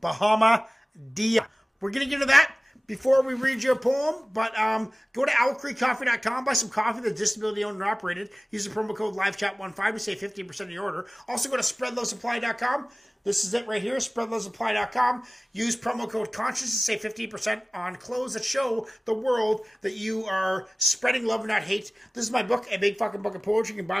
Bahamadia. We're gonna get into that before we read your poem, but um, go to owlcreekcoffee.com, buy some coffee that's disability owned and operated. Use the promo code LiveChat15 to save 15% of your order. Also go to spreadlovesupply.com. This is it right here, spreadlovesupply.com. Use promo code CONSCIOUS to save 15% on clothes that show the world that you are spreading love, not hate. This is my book, a big fucking book of poetry. You can buy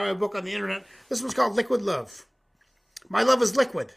my book on the internet. This one's called Liquid Love. My love is liquid.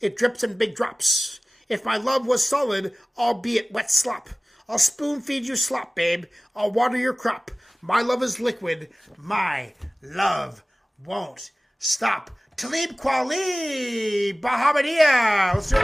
It drips in big drops. If my love was solid, albeit wet slop, I'll spoon feed you slop, babe. I'll water your crop. My love is liquid. My love won't stop. Talib Kweli, Bahamadia. Let's do it.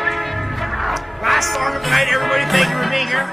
Last song of the night, everybody. Thank you for being here.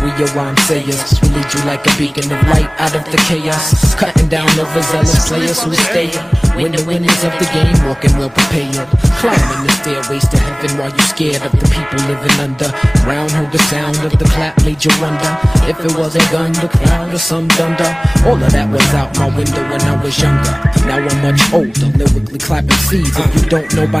Real rhyme sayers We lead you like a beacon of light out of the chaos. Cutting down overzealous players who stay when the winners of the game walking well prepared. Climbing the stairways to heaven while you're scared of the people living under. Ground heard the sound of the clap made you wonder if it was a gun, the crowd, or some thunder. All of that was out my window when I was younger. Now I'm much older, lyrically clapping seeds. If you don't know by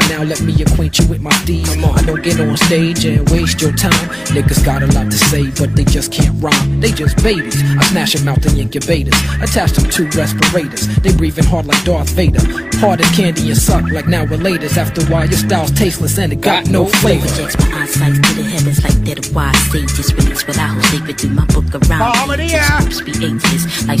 now, let me acquaint you with my steeds. I don't get on stage and waste your time. Niggas got a lot to say, but they just can't rhyme. They just babies. I snatch them out the incubators, attach them to respirators. They breathing hard like Darth Vader. Hard as candy and suck like now relators. After a while, your style's tasteless and it got no flavor. Jets my eyesight to the heavens like they're the wise sages. Release what I hold sacred through my book around. Bahamadia. Scripts be ageless, like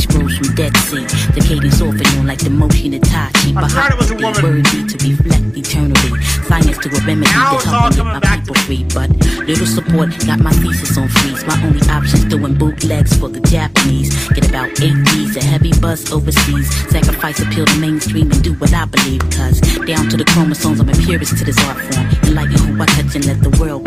scrolls from Dead Sea. The cadence off and on like the motion of Tai Chi. I'm glad it was a woman. word be to reflect eternally. Science to a remedy Now to it's help me get my back people free. But little support got my thesis on freeze. My only option's doing bootlegs for the Japanese. Get about eight G's, a heavy buzz overseas. Sacrifice appeal to mainstream and do what I believe. Cause down to the chromosomes, I'm a purist to this art form. Enlighten who I touch and let the world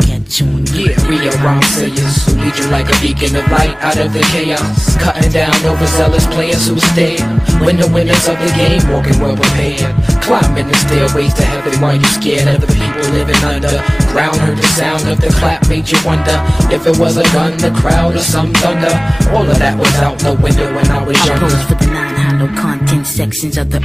catch on. Yeah, real rhyme sayers who lead you like a beacon of light out of the chaos. Cutting down overzealous players who stare. When the winners of the game walking well prepared. Climbing the stairways to heaven while you scared of the people living under. Ground heard the sound of the clap made you wonder if it was a gun, the crowd, or some thunder. All of that was out the window when I was I younger. Hollow content sections of the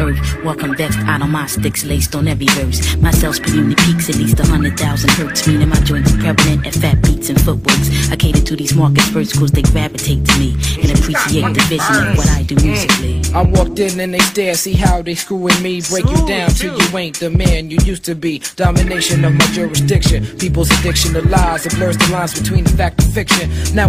earth. Welcome vexed out on my sticks laced on every verse. My cells per unit peaks at least a hundred thousand hertz, meaning my joints prevalent at fat beats and footworks. I cater to these markets first cause they gravitate to me and appreciate the vision of what I do musically. I walked in and they stare, see how they screwing me. Break you down till you ain't the man you used to be. Domination of my jurisdiction. People's addiction to lies. It blurs the lines between the fact and fiction. Now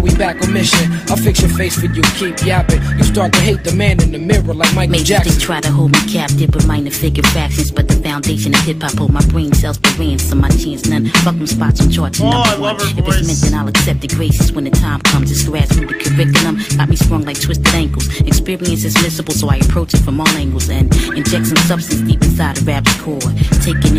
we back on mission. I'll fix your face for you, keep yapping. You start to hate the man in the mirror like Michael Maybe Jackson. they try to hold me captive with minor figure fractions, but the foundation of hip hop hold my brain cells for ransom. My chance none. Fuck them spots on charts Oh, number I one. love her If voice. it's meant, then I'll accept the graces when the time comes. It's grassroots curriculum got me sprung like twisted ankles. Experience is missable, so I approach it from all angles and inject some substance deep inside of rap's core, taking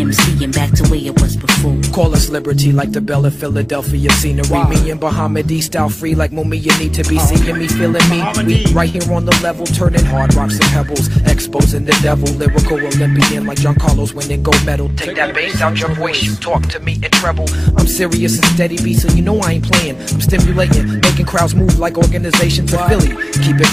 MC and back to where it was before. Call us liberty like the Bella Philadelphia scenery. Me and Bahamadia style free like Mumia need to be seeing me, feeling me. We right here on the level, turning hard rocks and pebbles, exposing the devil. Lyrical Olympian like John Carlos winning gold medal. Take that bass out your voice, you talk to me in treble. I'm serious and steady beat, so you know I ain't playing. I'm stimulating, making crowds move like organizations of Philly. Keep it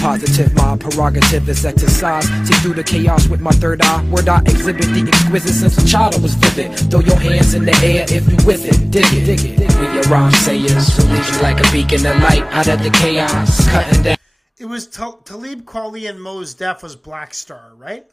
positive, my prerogative is exercise. See through the chaos with my third eye. Word I exhibit the exquisite since a child I was vivid. Throw your hands in the air if you with it. Dig it, dig it. We your rhyme sayers who lead you like a beacon of light out of the chaos. Cutting down. It was Ta- Talib Kweli and Mos Def was Black Star, right?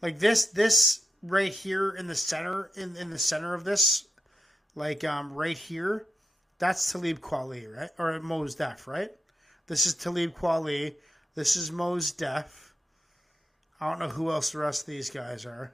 Like this, this right here in the center, in, in the center of this, like um right here, that's Talib Kweli, right? Or Mos Def, right? This is Talib Kweli. This is Mos Def. I don't know who else the rest of these guys are.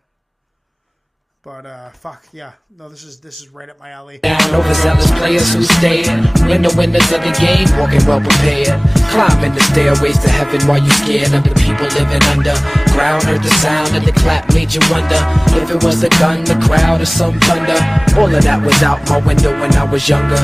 But uh fuck, yeah. No, this is this is right up my alley. Down overzealous players who stay When the winners of the game walking well prepared. Climbing the stairways to heaven while you scared of the people living under Ground heard the sound of the clap made you wonder If it was a gun, the crowd, or some thunder. All of that was out my window when I was younger.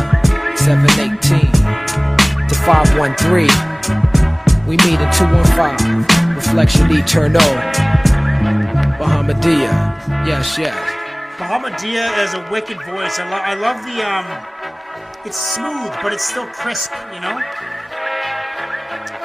718 to 513 We meet at 215 Reflection Eternal Bahamadia Yes, yes Bahamadia is a wicked voice. I, lo- I love the um, it's smooth, but it's still crisp. You know.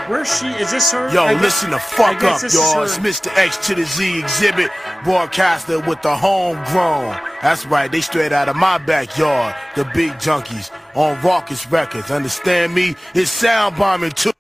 Where's she? Is this her? Yo, I guess- listen the fuck up, this y'all. her. It's Mr. X to the Z exhibit broadcaster with the homegrown. That's right, they straight out of my backyard. The big junkies on Rawkus Records. Understand me? It's sound bombing too.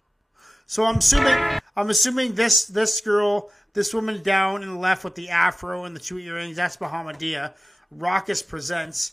So I'm assuming I'm assuming this this girl, this woman down in the left with the afro and the two earrings, that's Bahamadia. Rawkus presents.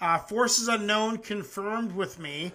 Uh, Forces Unknown confirmed with me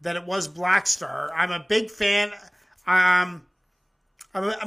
that it was Black Star. I'm a big fan. Um,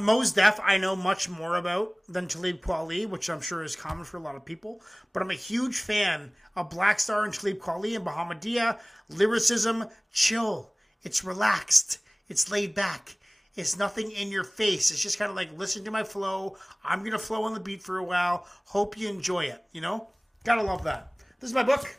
Mos Def I know much more about than Talib Kweli, which I'm sure is common for a lot of people. But I'm a huge fan of Black Star and Talib Kweli and Bahamadia. Lyricism, chill. It's relaxed. It's laid back. It's nothing in your face. It's just kind of like listen to my flow. I'm gonna flow on the beat for a while. Hope you enjoy it. You know, gotta love that. This is my book.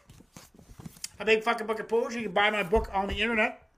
A big fucking book of poetry. You can buy my book on the internet.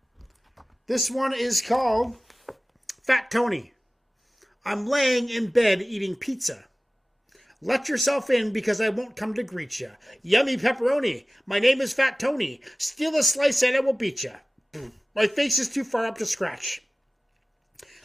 This one is called Fat Tony. I'm laying in bed eating pizza. Let yourself in because I won't come to greet ya. Yummy pepperoni. My name is Fat Tony. Steal a slice and I will beat ya. My face is too far up to scratch.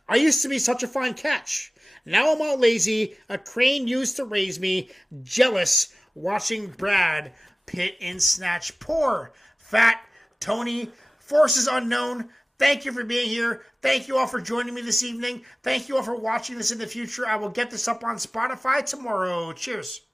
I used to be such a fine catch. Now I'm all lazy. A crane used to raise me. Jealous watching Brad Pitt and Snatch. Poor Fat Tony. Forces unknown. Thank you for being here. Thank you all for joining me this evening. Thank you all for watching this in the future. I will get this up on Spotify tomorrow. Cheers.